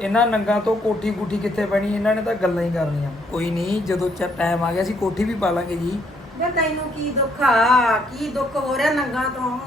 ਇਹਨਾਂ ਨੰਗਾ ਤੋਂ ਕੋਠੀ ਕੁੱਠੀ ਕਿੱਥੇ ਪੈਣੀ ਇਹਨਾਂ ਨੇ ਤਾਂ ਗੱਲਾਂ ਹੀ ਕਰਨੀਆਂ। ਕੋਈ ਨਹੀਂ ਜਦੋਂ ਚ ਟਾਈਮ ਆ ਗਿਆ ਸੀ ਕੋਠੀ ਵੀ ਪਾ ਲਾਂਗੇ ਜੀ। ਜੇ ਤੈਨੂੰ ਕੀ ਦੁੱਖ ਆ? ਕੀ ਦੁੱਖ ਹੋ ਰਿਹਾ ਨੰਗਾ ਤੋਂ?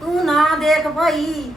ਤੂੰ ਨਾ ਦੇਖ ਭਾਈ।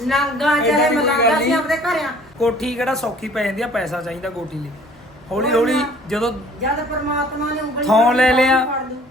ਨੰਗਾ ਚਾਹੇ ਮਲਾਂਗਾ ਸੀ। ਆਪਣੇ ਘਰਿਆਂ ਕੋਠੀ ਕਿਹੜਾ ਸੌਖੀ ਪੈ ਜਾਂਦੀ ਆ ਪੈਸਾ ਚਾਹੀਦਾ ਕੋਠੀ ਲਈ। ਹੌਲੀ ਹੌਲੀ ਜਦੋਂ ਜਦ ਪਰਮਾਤਮਾ ਨੇ ਉਂਗਲੀ ਥੌਂ ਲੈ ਲਿਆ।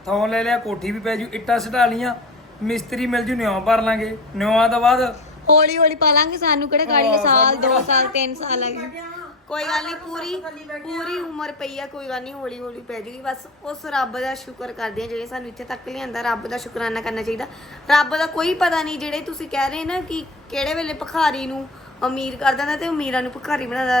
ਥੌਂ ਲੈ ਲਿਆ ਕੋਠੀ ਵੀ ਪੈ ਜੂ ਇੱਟਾਂ ਸਟਾ ਲੀਆਂ ਮਿਸਤਰੀ ਮਿਲ ਜੂ ਨਿਉਂ ਭਰ ਲਾਂਗੇ। ਨਿਉਆਂ ਤੋਂ ਬਾਅਦ ਹੌਲੀ ਹੌਲੀ ਪਾ ਲਾਂਗੇ ਸਾਨੂੰ ਕਿਹੜੇ ਗਾੜੀ ਸਾਲ 2 ਸਾਲ 3 ਸਾਲ ਲੱਗੇ ਕੋਈ ਗੱਲ ਨਹੀਂ ਪੂਰੀ ਪੂਰੀ ਉਮਰ ਪਈ ਆ ਕੋਈ ਗੱਲ ਨਹੀਂ ਹੌਲੀ ਹੌਲੀ ਪੈ ਜੂਗੀ। ਬਸ ਉਸ ਰੱਬ ਦਾ ਸ਼ੁਕਰ ਕਰਦੇ ਆ ਜਿਹੜੇ ਸਾਨੂੰ ਇੱਥੇ ਤੱਕ ਲਿਆਂਦਾ ਰੱਬ ਦਾ ਸ਼ੁਕਰਾਨਾ ਕਰਨਾ ਚਾਹੀਦਾ। ਰੱਬ ਦਾ ਕੋਈ ਪਤਾ ਨਹੀਂ ਜਿਹੜੇ ਤੁਸੀਂ ਕਹਿ ਰਹੇ ਨਾ ਕਿ ਕਿਹੜੇ ਵੇਲੇ ਭਖਾਰੀ ਨੂੰ ਅਮੀਰ ਕਰ ਦਿੰਦਾ ਤੇ ਅਮੀਰਾਂ ਨੂੰ ਭਿਖਾਰੀ ਬਣਾਉਂਦਾ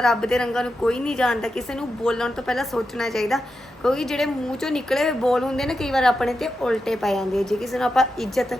ਰੱਬ ਦੇ ਰੰਗਾਂ ਨੂੰ ਕੋਈ ਨਹੀਂ ਜਾਣਦਾ ਕਿਸੇ ਨੂੰ ਬੋਲਣ ਤੋਂ ਪਹਿਲਾਂ ਸੋਚਣਾ ਚਾਹੀਦਾ। ਕਿਉਂਕਿ ਜਿਹੜੇ ਮੂੰਹ ਚੋਂ ਨਿਕਲੇ ਹੋਏ ਬੋਲ ਹੁੰਦੇ ਨੇ ਕਈ ਵਾਰ ਆਪਣੇ ਤੇ ਉਲਟੇ ਪੈ ਜਾਂਦੇ ਆ। ਜੇ ਕਿਸੇ ਨੂੰ ਆਪਾਂ ਇੱਜ਼ਤ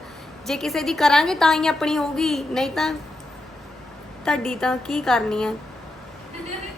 ਜੇ ਕਿਸੇ ਦੀ ਕਰਾਂਗੇ ਤਾਂ ਹੀ ਆਪਣੀ ਹੋਊਗੀ ਨਹੀਂ ਤਾਂ ਤੁਹਾਡੀ ਤਾਂ ਕੀ ਕਰਨੀ ਹੈ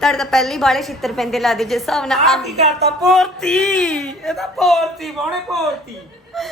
ਤੁਹਾਡੇ ਤਾਂ ਪਹਿਲੇ ਹੀ ਬਾੜੇ ਛਿੱਤਰ ਪੈਂਦੇ ਲੱਗਦੇ ਜਿਸ ਹਿਸਾਬ ਨਾਲ ਆ ਕੀ ਕਰਤਾ ਪੋਰਤੀ ਇਹ ਤਾਂ ਪੋਰਤੀ ਬਾਉਣੇ ਪੋਰਤੀ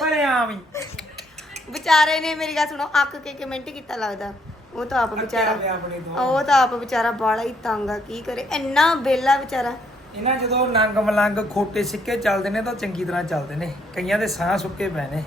ਪਰਿਆਂ ਵੀ ਵਿਚਾਰੇ ਨੇ ਮੇਰੀ ਗੱਲ ਸੁਣੋ ਅੱਕ ਕੇ ਕਮੈਂਟ ਕੀਤਾ ਲੱਗਦਾ। ਉਹ ਤਾਂ ਆਪ ਵਿਚਾਰਾ ਆਪਣੇ। ਉਹ ਤਾਂ ਆਪ ਵਿਚਾਰਾ ਬਾੜਾ ਹੀ ਤੰਗ ਆ ਕੀ ਕਰੇ? ਇੰਨਾ ਬੇਲਾ ਵਿਚਾਰਾ। ਇਹਨਾਂ ਜਦੋਂ ਨੰਗ ਮਲੰਗ ਖੋਟੇ ਸਿੱਕੇ ਚੱਲਦੇ ਨੇ ਤਾਂ ਚੰਗੀ ਤਰ੍ਹਾਂ ਚੱਲਦੇ ਨੇ। ਕਈਆਂ ਦੇ ਸਾਹ ਸੁੱਕੇ ਪਏ ਨੇ।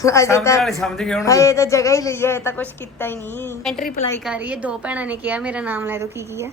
ਅਜੇ ਸਮਝ ਤਾਂ ਵਾਲੇ ਸਮਝ ਗਏ ਹੋਣਗੇ ਹਏ ਤਾਂ ਜਗ੍ਹਾ ਹੀ ਲਈ ਹੈ ਇਹ ਤਾਂ ਕੁਝ ਕੀਤਾ ਹੀ ਨਹੀਂ ਕਮੈਂਟ ਰਿਪਲਾਈ ਕਰ ਰਹੀ ਹੈ ਦੋ ਭੈਣਾਂ ਨੇ ਕਿਹਾ ਮੇਰਾ ਨਾਮ ਲੈ ਦੋ ਕੀ ਕੀ ਹੈ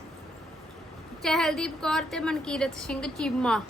ਚਹਿਲਦੀਪ ਕੌਰ ਤੇ ਮਨਕੀਰਤ ਸਿੰਘ ਚੀਮਾ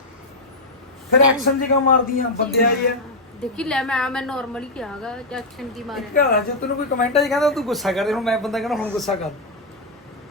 ਫਿਰ ਐਕਸ਼ਨ ਜਿਹਾ ਮਾਰਦੀਆਂ ਬੰਦੇ ਆਈ ਆ ਦੇਖੀ ਲੈ ਮੈਂ ਮੈਂ ਨਾਰਮਲ ਹੀ ਕਿਹਾਗਾ ਐਕਸ਼ਨ ਦੀ ਮਾਰੇ ਇੱਕ ਹਾਲਾ ਜੇ ਤੈਨੂੰ ਕੋਈ ਕਮੈਂਟਾਂ 'ਚ ਕਹਿੰਦਾ ਤੂੰ ਗੁੱਸਾ ਕਰਦੇ ਹੁਣ ਮੈਂ ਬੰਦਾ ਕਹਿੰਦਾ ਹੁਣ ਗੁੱਸਾ ਕਰ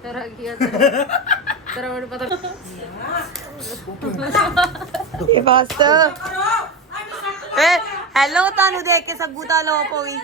ਤੇਰਾ ਕੀ ਆ ਤੇਰਾ ਤੇਰਾ ਮੈਨੂੰ ਪਤਾ ਇਹ ਬਸ ਏ ਹੈਲੋ ਤੁਹਾਨੂੰ ਦੇਖ ਕੇ ਸੱਗੂ ਤਾਂ ਲੋਪ ਹੋ ਗਈ।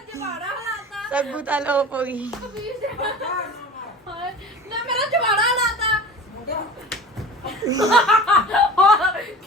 ਸੱਗੂ ਤਾਂ ਲੋਪ ਹੋ ਗਈ। ਨਾ ਮੇਰਾ ਜਵਾੜਾ ਲਾਤਾ।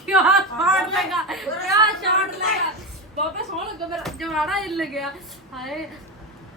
ਕਿਆ ਸ਼ਾਟ ਲਗਾ ਕਿਆ ਸ਼ਾਟ ਲਗਾ ਬਾਬੇ ਸੋਹਣ ਲੱਗਾ ਮੇਰਾ ਜਵਾੜਾ ਹਿੱਲ ਗਿਆ। ਹਾਏ।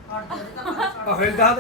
ਹੋਏ ਦਾਦ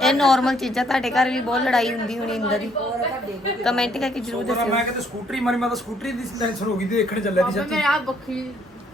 ਇਹ ਨਾਰਮਲ ਚੀਜ਼ਾਂ ਤੁਹਾਡੇ ਘਰ ਵੀ ਬਹੁਤ ਲੜਾਈ ਹੁੰਦੀ ਹੋਣੀ ਇੰਦਰ ਦੀ ਕਮੈਂਟ ਕਰਕੇ ਜਰੂਰ ਦੱਸਿਓ। ਮੈਂ ਕਿਤੇ ਸਕੂਟਰੀ ਮਾਰੀ ਮੈਂ ਤਾਂ ਸਕੂਟਰੀ ਦੀ ਟੈਨਸ਼ਨ ਹੋ ਗਈ ਤੇ ਦੇਖਣ ਚੱਲਿਆ ਦੀ ਸੱਚੀ ਆ ਬੱਖੀ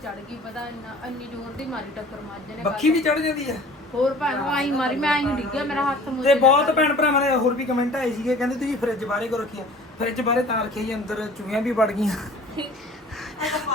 ਚੜ ਗਈ ਪਤਾ ਇੰਨਾ ਇੰਨੀ ਜ਼ੋਰ ਦੀ ਮਾਰੀ ਟੱਕਰ ਮਾਰ ਨੇ ਬੱਖੀ ਵੀ ਚੜ ਜਾਂਦੀ ਹੈ ਹੋਰ ਭੈਣ ਆਈ ਮਾਰੀ ਮੈਂ ਆਈ ਡਿੱਗ ਗਿਆ ਮੇਰਾ ਹੱਥ ਤੇ ਮੁੱਝ ਬਹੁਤ ਭੈਣ ਭਰਾਵਾਂ ਦੇ ਹੋਰ ਵੀ ਕਮੈਂਟ ਆਏ ਸੀਗੇ ਕਹਿੰਦੇ ਤੁਸੀਂ ਫ੍ਰਿਜ ਬਾਰੇ ਕਿਉਂ ਰੱਖਿਆ। ਫ੍ਰਿਜ ਬਾਰੇ ਤਾਂ ਰੱਖਿਆ ਜੀ ਅੰਦਰ ਚੂਹੀਆਂ ਵੀ ਵੜ ਗਈਆਂ।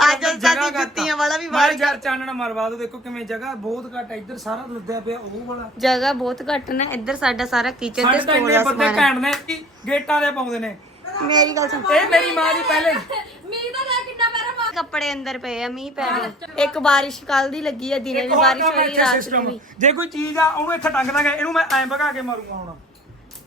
ਅੱਜ ਸਾਡੀ ਜੁੱਤੀਆਂ ਵਾਲਾ ਵੀ ਮਾਰ ਯਾਰ ਚਾਨਣਾ ਮਰਵਾ ਦੋ ਦੇਖੋ ਕਿਵੇਂ ਜਗ੍ਹਾ ਬਹੁਤ ਘੱਟ ਹੈ ਇੱਧਰ ਸਾਰਾ ਲੱਦਿਆ ਪਿਆ ਉਹ ਵਾਲਾ। ਜਗ੍ਹਾ ਬਹੁਤ ਘੱਟ ਨੇ ਇੱਧਰ ਸਾਡਾ ਸਾਰਾ ਕਿਚਨ ਤੇ ਸਾਡੇ ਤਾਂ ਸਟੋਰ ਇੰਨੇ ਦਾ ਬੰਦੇ ਸਮਾਨ। ਹੈ। ਘੈਂਟ ਨੇ ਕਿ ਗੇਟਾਂ ਦੇ ਪਾਉਂਦੇ ਨੇ। ਮੇਰੀ ਗੱਲ ਸੁਣ। ਇਹ ਮੇਰੀ ਮਾਂ ਦੀ ਪਹਿਲੇ। ਮੀਂਹ ਦਾ ਲੈ ਕਿੰਨਾ ਮੇਰਾ ਮਾਰ ਕੱਪੜੇ ਅੰਦਰ ਪਏ ਆ ਮੀਂਹ ਪੈ ਗਿਆ। ਇੱਕ ਬਾਰਿਸ਼ ਕੱਲ ਦੀ ਲੱਗੀ ਆ ਦਿਨੇ ਵੀ ਬਾਰਿਸ਼ ਹੋਈ ਰਾਤ ਨੂੰ ਸਿਸਟਮ ਵੀ। ਜੇ ਕੋਈ ਚੀਜ਼ ਆ ਉਹਨੂੰ ਇੱਥੇ ਟੰਗ ਦਾਂਗੇ। ਇਹਨੂੰ ਮੈਂ ਐਂ ਭਗਾ ਕੇ ਮਾਰੂੰਗਾ ਹੁਣ।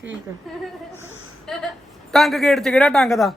ਠੀਕ ਆ। ਟੰਗ ਗੇਟ 'ਚ ਕਿਹੜਾ ਟੰਗਦਾ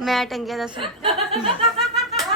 ਮੈਂ ਟੰਗਿਆ ਦੱਸੋ।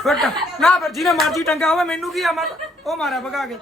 ਫਿਰ ਟ- ਨਾ ਫਿਰ ਜਿਹਨੇ ਮਰਜ਼ੀ ਟੰਗਾ ਹੋਵੇ ਮੈਨੂੰ ਕੀ ਆ ਮੈਂ ਉਹ ਮਾਰਿਆ ਭਗਾ ਕੇ।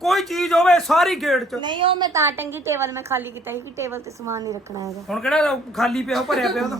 ਕੋਈ ਚੀਜ਼ ਹੋਵੇ ਸਾਰੀ ਗੇਟ 'ਚ। ਨਹੀਂ ਉਹ ਮੈਂ ਤਾਂ ਟੰਗੀ ਟੇਬਲ ਮੈਂ ਖਾਲੀ ਕੀਤਾ ਸੀ ਕਿ ਟੇਬਲ ਤੇ ਸਮਾਨ ਨਹੀਂ ਰੱਖਣਾ ਹੈਗਾ। ਹੁਣ ਕਿਹੜਾ ਉਹ ਖਾਲੀ ਪਿਆ ਉਹ ਭਰਿਆ ਪਿਆ ਉਹਦਾ।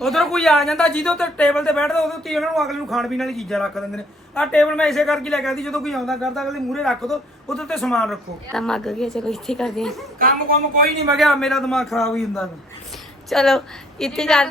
ਉਧਰ ਕੋਈ ਆ ਜਾਂਦਾ ਜਿਹਦੇ ਉੱਤੇ ਟੇਬਲ ਤੇ ਬੈਠਦਾ ਉਹਦੇ ਉੱਤੇ ਉਹਨਾਂ ਨੂੰ ਅਗਲੇ ਨੂੰ ਖਾਣ ਪੀਣ ਵਾਲੀ ਚੀਜ਼ਾਂ ਰੱਖ ਦਿੰਦੇ ਨੇ। ਆਹ ਟੇਬਲ ਮੈਂ ਇਸੇ ਕਰਕੇ ਲੈ ਕੇ ਆਦੀ ਜਦੋਂ ਕੋਈ ਆਉਂਦਾ ਕਰਦਾ ਅਗਲੇ ਮੂਹਰੇ ਰੱਖ ਦੋ ਉਹਦੇ ਉੱਤੇ ਸਮਾਨ ਰੱਖੋ। ਤਾਂ ਮੱਗ ਗਿਆ ਚਲੋ ਇੱਥੇ ਕਰਦੇ ਆ ਕੰਮ ਕੰਮ ਕੋਈ ਨਹੀਂ ਮਗਿਆ ਮੇਰਾ ਦਿਮਾਗ ਖਰਾਬ ਹੀ ਹੁੰਦਾ। ਚਲੋ ਇੱਥੇ ਕਰ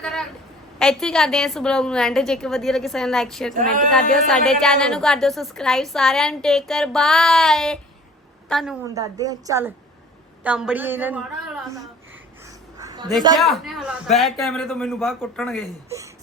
ਇੱਥੇ ਹੀ ਕਰਦੇ ਆ ਇਸ ਬਲੌਗ ਨੂੰ ਐਂਡ ਜੇ ਕਿ ਵਧੀਆ ਲੱਗੇ ਸਾਰਿਆਂ ਲਾਈਕ ਸ਼ੇਅਰ ਕਮੈਂਟ ਕਰ ਦਿਓ ਸਾਡੇ ਚੈਨਲ ਨੂੰ ਕਰ ਦਿਓ ਸਬਸਕ੍ਰਾਈਬ ਸਾਰਿਆਂ ਨੂੰ ਟੇਕ ਕਰ ਬਾਏ ਤੁਹਾਨੂੰ ਹੁਣ ਦੱਸਦੇ ਆ ਚੱਲ ਟੰਬੜੀ ਇਹਨਾਂ ਨੂੰ। ਦੇਖਿਆ? ਬੈਕ ਕੈਮਰੇ ਤੋਂ ਮੈਨੂੰ ਬਾਹਰ ਕੁੱਟਣਗੇ। ਇਹ।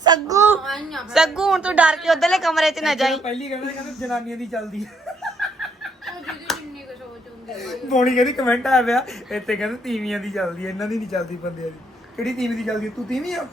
ਸੱਗੂ ਸੱਗੂ ਹੁਣ ਤੂੰ ਡਰ ਕੇ ਉਧਰਲੇ ਕਮਰੇ 'ਚ ਨਾ ਜਾਈ। ਪਹਿਲੀ ਕਹਿੰਦੇ ਕਹਿੰਦੇ ਜਨਾਨੀਆਂ ਦੀ ਚੱਲਦੀ ਹੈ ਬੋਣੀ ਕਹਿੰਦੀ ਕਮੈਂਟ ਆਇਆ ਪਿਆ। ਇੱਥੇ ਕਹਿੰਦੇ ਤੀਵੀਆਂ ਦੀ ਚੱਲਦੀ ਹੈ ਇਹਨਾਂ ਦੀ ਨਹੀਂ ਚੱਲਦੀ ਬੰਦਿਆਂ ਦੀ। ਕਿਹੜੀ ਤੀਵੀਂ ਦੀ ਚੱਲਦੀ ਹੈ? ਤੂੰ ਤੀਵੀਂ ਆ?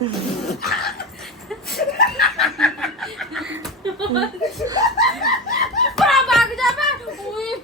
ਪਰਾ ਭਾਗ ਜਾ ਮੈਂ ਉਈ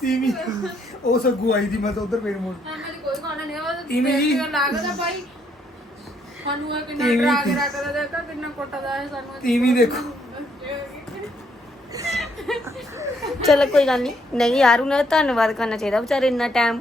ਤੀਵੀਂ। ਉਹ ਸੱਗੂ ਆਈ ਦੀ ਮੈਂ ਤਾਂ ਉਧਰ ਫੇਰ ਮੋੜ। ਮੇਰੀ ਕੋਈ ਗਾਣਾ ਨਹੀਂ ਆਵਾ ਤੀਵੀਂ। ਜੀ। ਲੱਗਦਾ ਭਾਈ। ਸਾਨੂੰ ਇਹ ਕਿੰਨਾ TV ਡਰਾ ਕੇ ਰੱਖਦਾ ਦੇਖਾ ਕਿੰਨਾ ਕੁੱਟਦਾ ਹੈ ਸਾਨੂੰ। ਟੀਵੀ ਦੇਖੋ। ਚਲੋ ਕੋਈ ਗੱਲ ਨਹੀਂ। ਨਹੀਂ ਯਾਰ ਉਹਨਾਂ ਦਾ ਧੰਨਵਾਦ ਕਰਨਾ ਚਾਹੀਦਾ। ਵਿਚਾਰੇ ਇੰਨਾ ਟਾਈਮ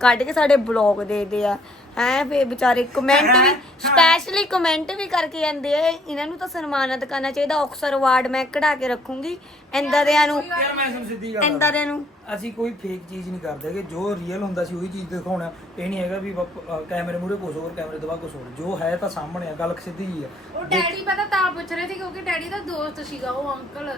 ਕੱਢ ਕੇ ਸਾਡੇ ਬਲੌਗ ਦੇਖਦੇ ਆ ਹੈ ਫੇ ਵਿਚਾਰੇ ਕਮੈਂਟ ਵੀ ਸਪੈਸ਼ਲੀ ਕਮੈਂਟ ਵੀ ਕਰਕੇ ਜਾਂਦੇ ਆ ਇਹਨਾਂ ਨੂੰ ਤਾਂ ਸਨਮਾਨਿਤ ਕਰਨਾ ਚਾਹੀਦਾ। ਅਕਸਰ ਅਵਾਰਡ ਮੈਂ ਕਢਾ ਕੇ ਰੱਖੂੰਗੀ। ਇੰਦਾਂ ਦਿਆਂ ਨੂੰ ਯਾਰ ਮੈਂ ਤੁਹਾਨੂੰ ਸਿੱਧੀ ਗੱਲ ਇੰਦਾਂ ਦਿਆਂ ਨੂੰ ਅਸੀਂ ਕੋਈ ਫੇਕ ਚੀਜ਼ ਨਹੀਂ ਕਰਦੇ ਕਿ ਜੋ ਰੀਅਲ ਹੁੰਦਾ ਸੀ ਉਹੀ ਚੀਜ਼ ਦਿਖਾਉਣਾ। ਇਹ ਨਹੀਂ ਹੈਗਾ ਵੀ ਅਹ ਕੈਮਰੇ ਮੂਹਰੇ ਕੁਛ ਹੋਰ ਕੈਮਰੇ ਤੋਂ ਬਾਅਦ ਕੁਛ ਹੋਰ। ਜੋ ਹੈ ਤਾਂ ਸਾਹਮਣੇ ਆ ਗੱਲ ਸਿੱਧੀ ਜੀ ਆ। ਉਹ ਡੈਡੀ ਪਤਾ ਤਾਂ ਪੁੱਛ ਰਹੇ ਸੀ ਕਿਉਂਕਿ ਡੈਡੀ ਦਾ ਦੋਸਤ ਸੀਗਾ ਉਹ ਅੰਕਲ।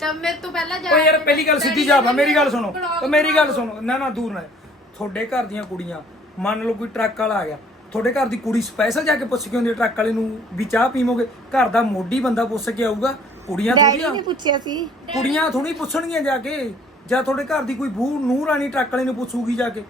ਜਦ ਮੇਰੇ ਤੋਂ ਪਹਿਲਾਂ ਜਾ ਓ ਯਾਰ ਪਹਿਲੀ ਗੱਲ ਸਿੱਧੀ ਜਾਵਾ ਮੇਰੀ ਗੱਲ ਸੁਣੋ। ਓ ਮੇਰੀ ਗੱਲ ਸੁਣੋ। ਨਾ ਨਾ ਦੂਰ ਨਾ। ਤੁਹਾਡੇ ਘਰ ਦੀਆਂ ਕੁੜੀਆਂ ਮੰਨ ਲਓ ਕੋਈ ਟਰੱਕ ਵਾਲਾ ਆ ਗਿਆ ਤੁਹਾਡੇ ਘਰ ਦੀ ਕੁੜੀ ਸਪੈਸ਼ਲ ਜਾ ਕੇ ਪੁੱਛ ਕੇ ਆਉਂਦੀ ਹੈ ਟਰੱਕ ਵਾਲੇ ਨੂੰ ਵੀ ਚਾਹ ਪੀਵੋਗੇ? ਘਰ ਦਾ ਮੋਢੀ ਬੰਦਾ ਪੁੱਛ ਕੇ ਆਊਗਾ ਕੁੜੀਆਂ ਡੈਡੀ ਥੋੜੀਆਂ ਨੇ ਪੁੱਛਿਆ ਸੀ। ਕੁੜੀਆਂ ਥੋੜੀ ਪੁੱਛਣਗੀਆਂ ਜਾ ਕੇ ਜਾਂ ਤੁਹਾਡੇ ਘਰ ਦੀ ਕੋਈ ਬਹੂ ਨੂੰਹ ਰਾਣੀ ਟਰੱਕ ਵਾਲੇ ਨੂੰ ਪੁੱਛੂਗੀ ਜਾ ਕੇ।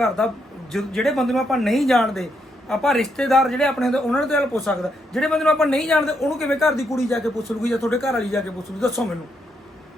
ਘਰ ਦਾ ਜ- ਜਿਹੜੇ ਬੰਦੇ ਨੂੰ ਆਪਾਂ ਨਹੀਂ ਜਾਣਦੇ ਆਪਾਂ ਰਿਸ਼ਤੇਦਾਰ ਜਿਹੜੇ ਆਪਣੇ ਹੁੰਦੇ ਉਹਨਾਂ ਨੂੰ ਤਾਂ ਚੱਲ ਪੁੱਛ ਸਕਦਾ। ਜਿਹੜੇ ਬੰਦੇ ਨੂੰ ਆਪਾਂ ਨਹੀਂ ਜਾਣਦੇ ਉਹਨੂੰ ਕਿਵੇਂ ਘਰ ਦੀ ਕੁੜੀ ਜਾ ਕੇ ਪੁੱਛ ਲੂਗੀ ਜਾਂ ਤੁਹਾਡੇ ਘਰ ਵਾਲੀ ਜਾ ਕੇ ਪੁੱਛ ਲੂਗੀ ਦੱਸੋ ਮੈਨੂੰ।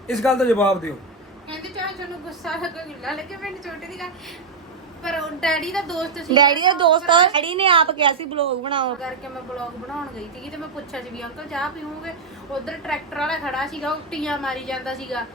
ਇਸ ਗੱਲ ਦਾ ਜਵਾਬ ਦਿਓ। ਕਹਿੰਦੇ ਚਾਹ ਤੁਹਾਨੂੰ ਗੁੱਸਾ ਲੱਗਾ ਗਿੱਲਾ ਲੱਗੇ ਮੈਨੂੰ ਛੋਟੀ ਦੀ ਗੱਲ ਪਰ ਉਹ ਡੈਡੀ ਦਾ ਦੋਸਤ ਸੀ ਡੈਡੀ ਦਾ ਦੋਸਤ ਆ ਡੈਡੀ ਨੇ ਆਪ ਕਿਹਾ ਸੀ ਬਲੌਗ ਬਣਾਓ। ਕਰਕੇ ਮੈਂ ਬਲੌਗ ਬਣਾਉਣ ਗਈ ਸੀਗੀ ਤੇ ਮੈਂ ਪੁੱਛਿਆ ਸੀ ਵੀ ਅੰਕਲ ਚਾਹ ਪੀਓਗੇ? ਉਧਰ ਟਰੈਕਟਰ ਵਾਲਾ ਖੜਾ ਸੀਗਾ ਉਹ ਟੀਆਂ ਮਾਰੀ ਜਾਂਦਾ ਸੀਗਾ।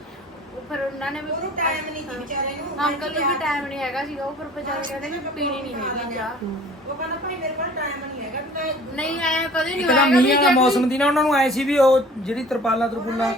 ਉਹ ਫਿਰ ਉਹਨਾਂ ਨੇ ਵੀ ਟਾਈਮ ਨਹੀਂ ਸੀ ਵਿਚਾਰੇ ਨੂੰ ਅੰਕਲ ਨੂੰ ਵੀ ਟਾਈਮ ਨਹੀਂ ਹੈਗਾ ਸੀਗਾ ਉਹ ਫਿਰ ਵਿਚਾਰੇ ਕਹਿੰਦੇ ਵੀ ਪੀਣੀ ਨਹੀਂ ਹੈਗੀ ਚਾਹ। ਉਹ ਕਹਿੰਦਾ ਭਾਈ ਮੇਰੇ ਕੋਲ ਟਾਈਮ ਨਹੀਂ ਹੈਗਾ ਵੀ ਮੈਂ ਨਹੀਂ ਆਇਆ ਕਦੇ ਨਹੀਂ ਮੀਂਹ ਦਾ ਮੌਸਮ ਦੀ ਨਾ ਉਹਨਾਂ ਨੂੰ ਐ ਸੀ ਵੀ ਉਹ ਜਿਹੜੀ ਤਰਪਾਲਾਂ ਤਰਪੁਲਾਂ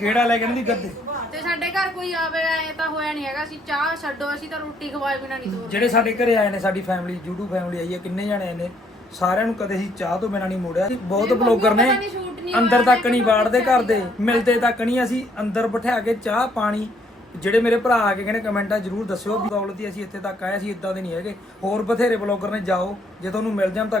ਗੇੜਾ ਲੈ ਕੇ ਦੀ ਗੱਦੇ ਤੇ ਸਾਡੇ ਘਰ ਕੋਈ ਆਵੇ ਆਏ ਤਾਂ ਹੋਇਆ ਨਹੀਂ ਹੈਗਾ ਅਸੀਂ ਚਾਹ ਛੱਡੋ ਅਸੀਂ ਤਾਂ ਰੋਟੀ ਖਵਾਏ ਬਿਨਾਂ ਨਹੀਂ ਤੋਰ ਜਿਹੜੇ ਸਾਡੇ ਘਰੇ ਆਏ ਨੇ ਸਾਡੀ ਫੈਮਿਲੀ YouTube ਫੈਮਿਲੀ ਆਈ ਹੈ ਕਿੰਨੇ ਜਣੇ ਆਏ ਨੇ ਸਾਰਿਆਂ ਨੂੰ ਕਦੇ ਅਸੀਂ ਚਾਹ ਤੋਂ ਬਿਨਾਂ ਨਹੀਂ ਮੋੜਿਆ। ਬਹੁਤ ਬਲੌਗਰ ਨੇ ਨਹੀਂ ਅੰਦਰ ਤੱਕ ਨਹੀਂ ਵਾੜਦੇ ਘਰ ਦੇ ਮਿਲਦੇ ਤੱਕ ਨਹੀਂ ਅਸੀਂ ਅੰਦਰ ਬਿਠਾ ਕੇ ਚਾਹ ਪਾਣੀ ਜਿਹੜੇ ਮੇਰੇ ਭਰਾ ਆ ਕੇ ਕਹਿੰਦੇ ਕਮੈਂਟਾਂ ਜਰੂਰ ਦੱਸਿਓ ਵੀ ਦੌਲਤ ਦੀ ਅਸੀਂ ਇੱਥੇ ਤੱਕ ਆਏ ਅਸੀਂ ਇਦਾਂ ਦੇ ਨਹੀਂ ਹੈਗੇ। ਹੋਰ ਬਥੇਰੇ ਬਲੌਗਰ ਨੇ, ਜਾਓ, ਜੇ ਤੁਹਾਨੂੰ ਮਿਲ ਜਾਣ ਤਾਂ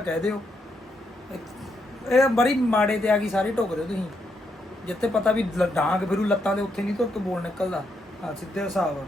ਕਹਿ ਦਿਓ। ਇਹ ਬੜੀ ਮਾੜੇ ਤੇ ਆ ਗਈ, ਸਾਰੀ ਟੋਕ ਦਿਓ ਤੁਸੀਂ। ਜਿੱਥੇ ਪਤਾ ਵੀ ਡਾਂਗ ਫਿਰੂ, ਲੱਤਾਂ ਦੇ ਉੱਥੇ ਨਹੀਂ ਤੋਂ ਬੋਲ ਨਿਕਲਦਾ। ਹਾਂ, ਸਿੱਧੇ ਹਿਸਾਬ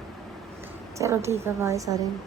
ਚਲੋ ਠੀਕ ਆ ਬਾਏ ਸਾਰਿਆਂ ਨੂੰ।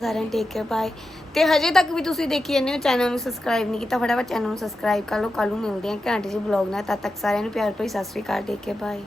ਸਾਰਿਆਂ ਟੇਕ ਕੇਅਰ ਬਾਏ ਤੇ ਹਜੇ ਤੱਕ ਵੀ ਤੁਸੀਂ ਦੇਖੀ ਜਾਂਦੇ ਹੋ, ਚੈਨਲ ਨੂੰ ਸਬਸਕ੍ਰਾਈਬ ਨਹੀਂ ਕੀਤਾ, ਫਟਾਫਟ ਚੈਨਲ ਨੂੰ ਸਬਸਕ੍ਰਾਈਬ ਕਰ ਲਓ। ਕੱਲ ਨੂੰ ਮਿਲਦੇ ਹਾਂ ਘੰਟੇ ਜੀ ਬਲੌਗ ਨਾਲ, ਤਦ ਤੱਕ ਸਾਰਿਆਂ ਨੂੰ ਪਿਆਰ ਭਰੀ ਸਤਿ ਸ਼੍ਰੀ ਅਕਾਲ ਟੇਕ ਕੇਅਰ ਬਾਏ